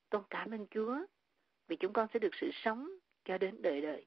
Con cảm ơn Chúa vì chúng con sẽ được sự sống cho đến đời đời.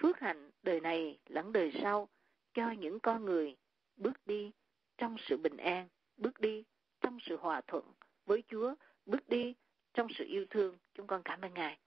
Phước hạnh đời này lẫn đời sau cho những con người bước đi trong sự bình an, bước đi trong sự hòa thuận với Chúa, bước đi trong sự yêu thương. Chúng con cảm ơn Ngài.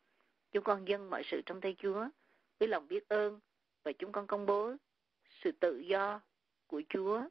Chúng con dâng mọi sự trong tay Chúa với lòng biết ơn và chúng con công bố sự tự do của Chúa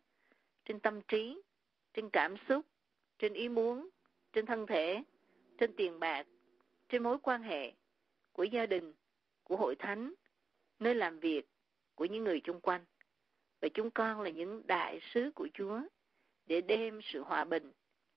trên tâm trí, trên cảm xúc, trên ý muốn, trên thân thể, trên tiền bạc, trên mối quan hệ của gia đình, của hội thánh, nơi làm việc của những người chung quanh. Và chúng con là những đại sứ của Chúa để đem sự hòa bình,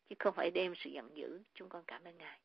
chứ không phải đem sự giận dữ. Chúng con cảm ơn Ngài.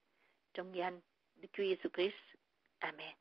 Trong danh Đức Chúa Giêsu Christ. Amen.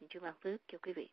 Xin Chúa ban phước cho quý vị.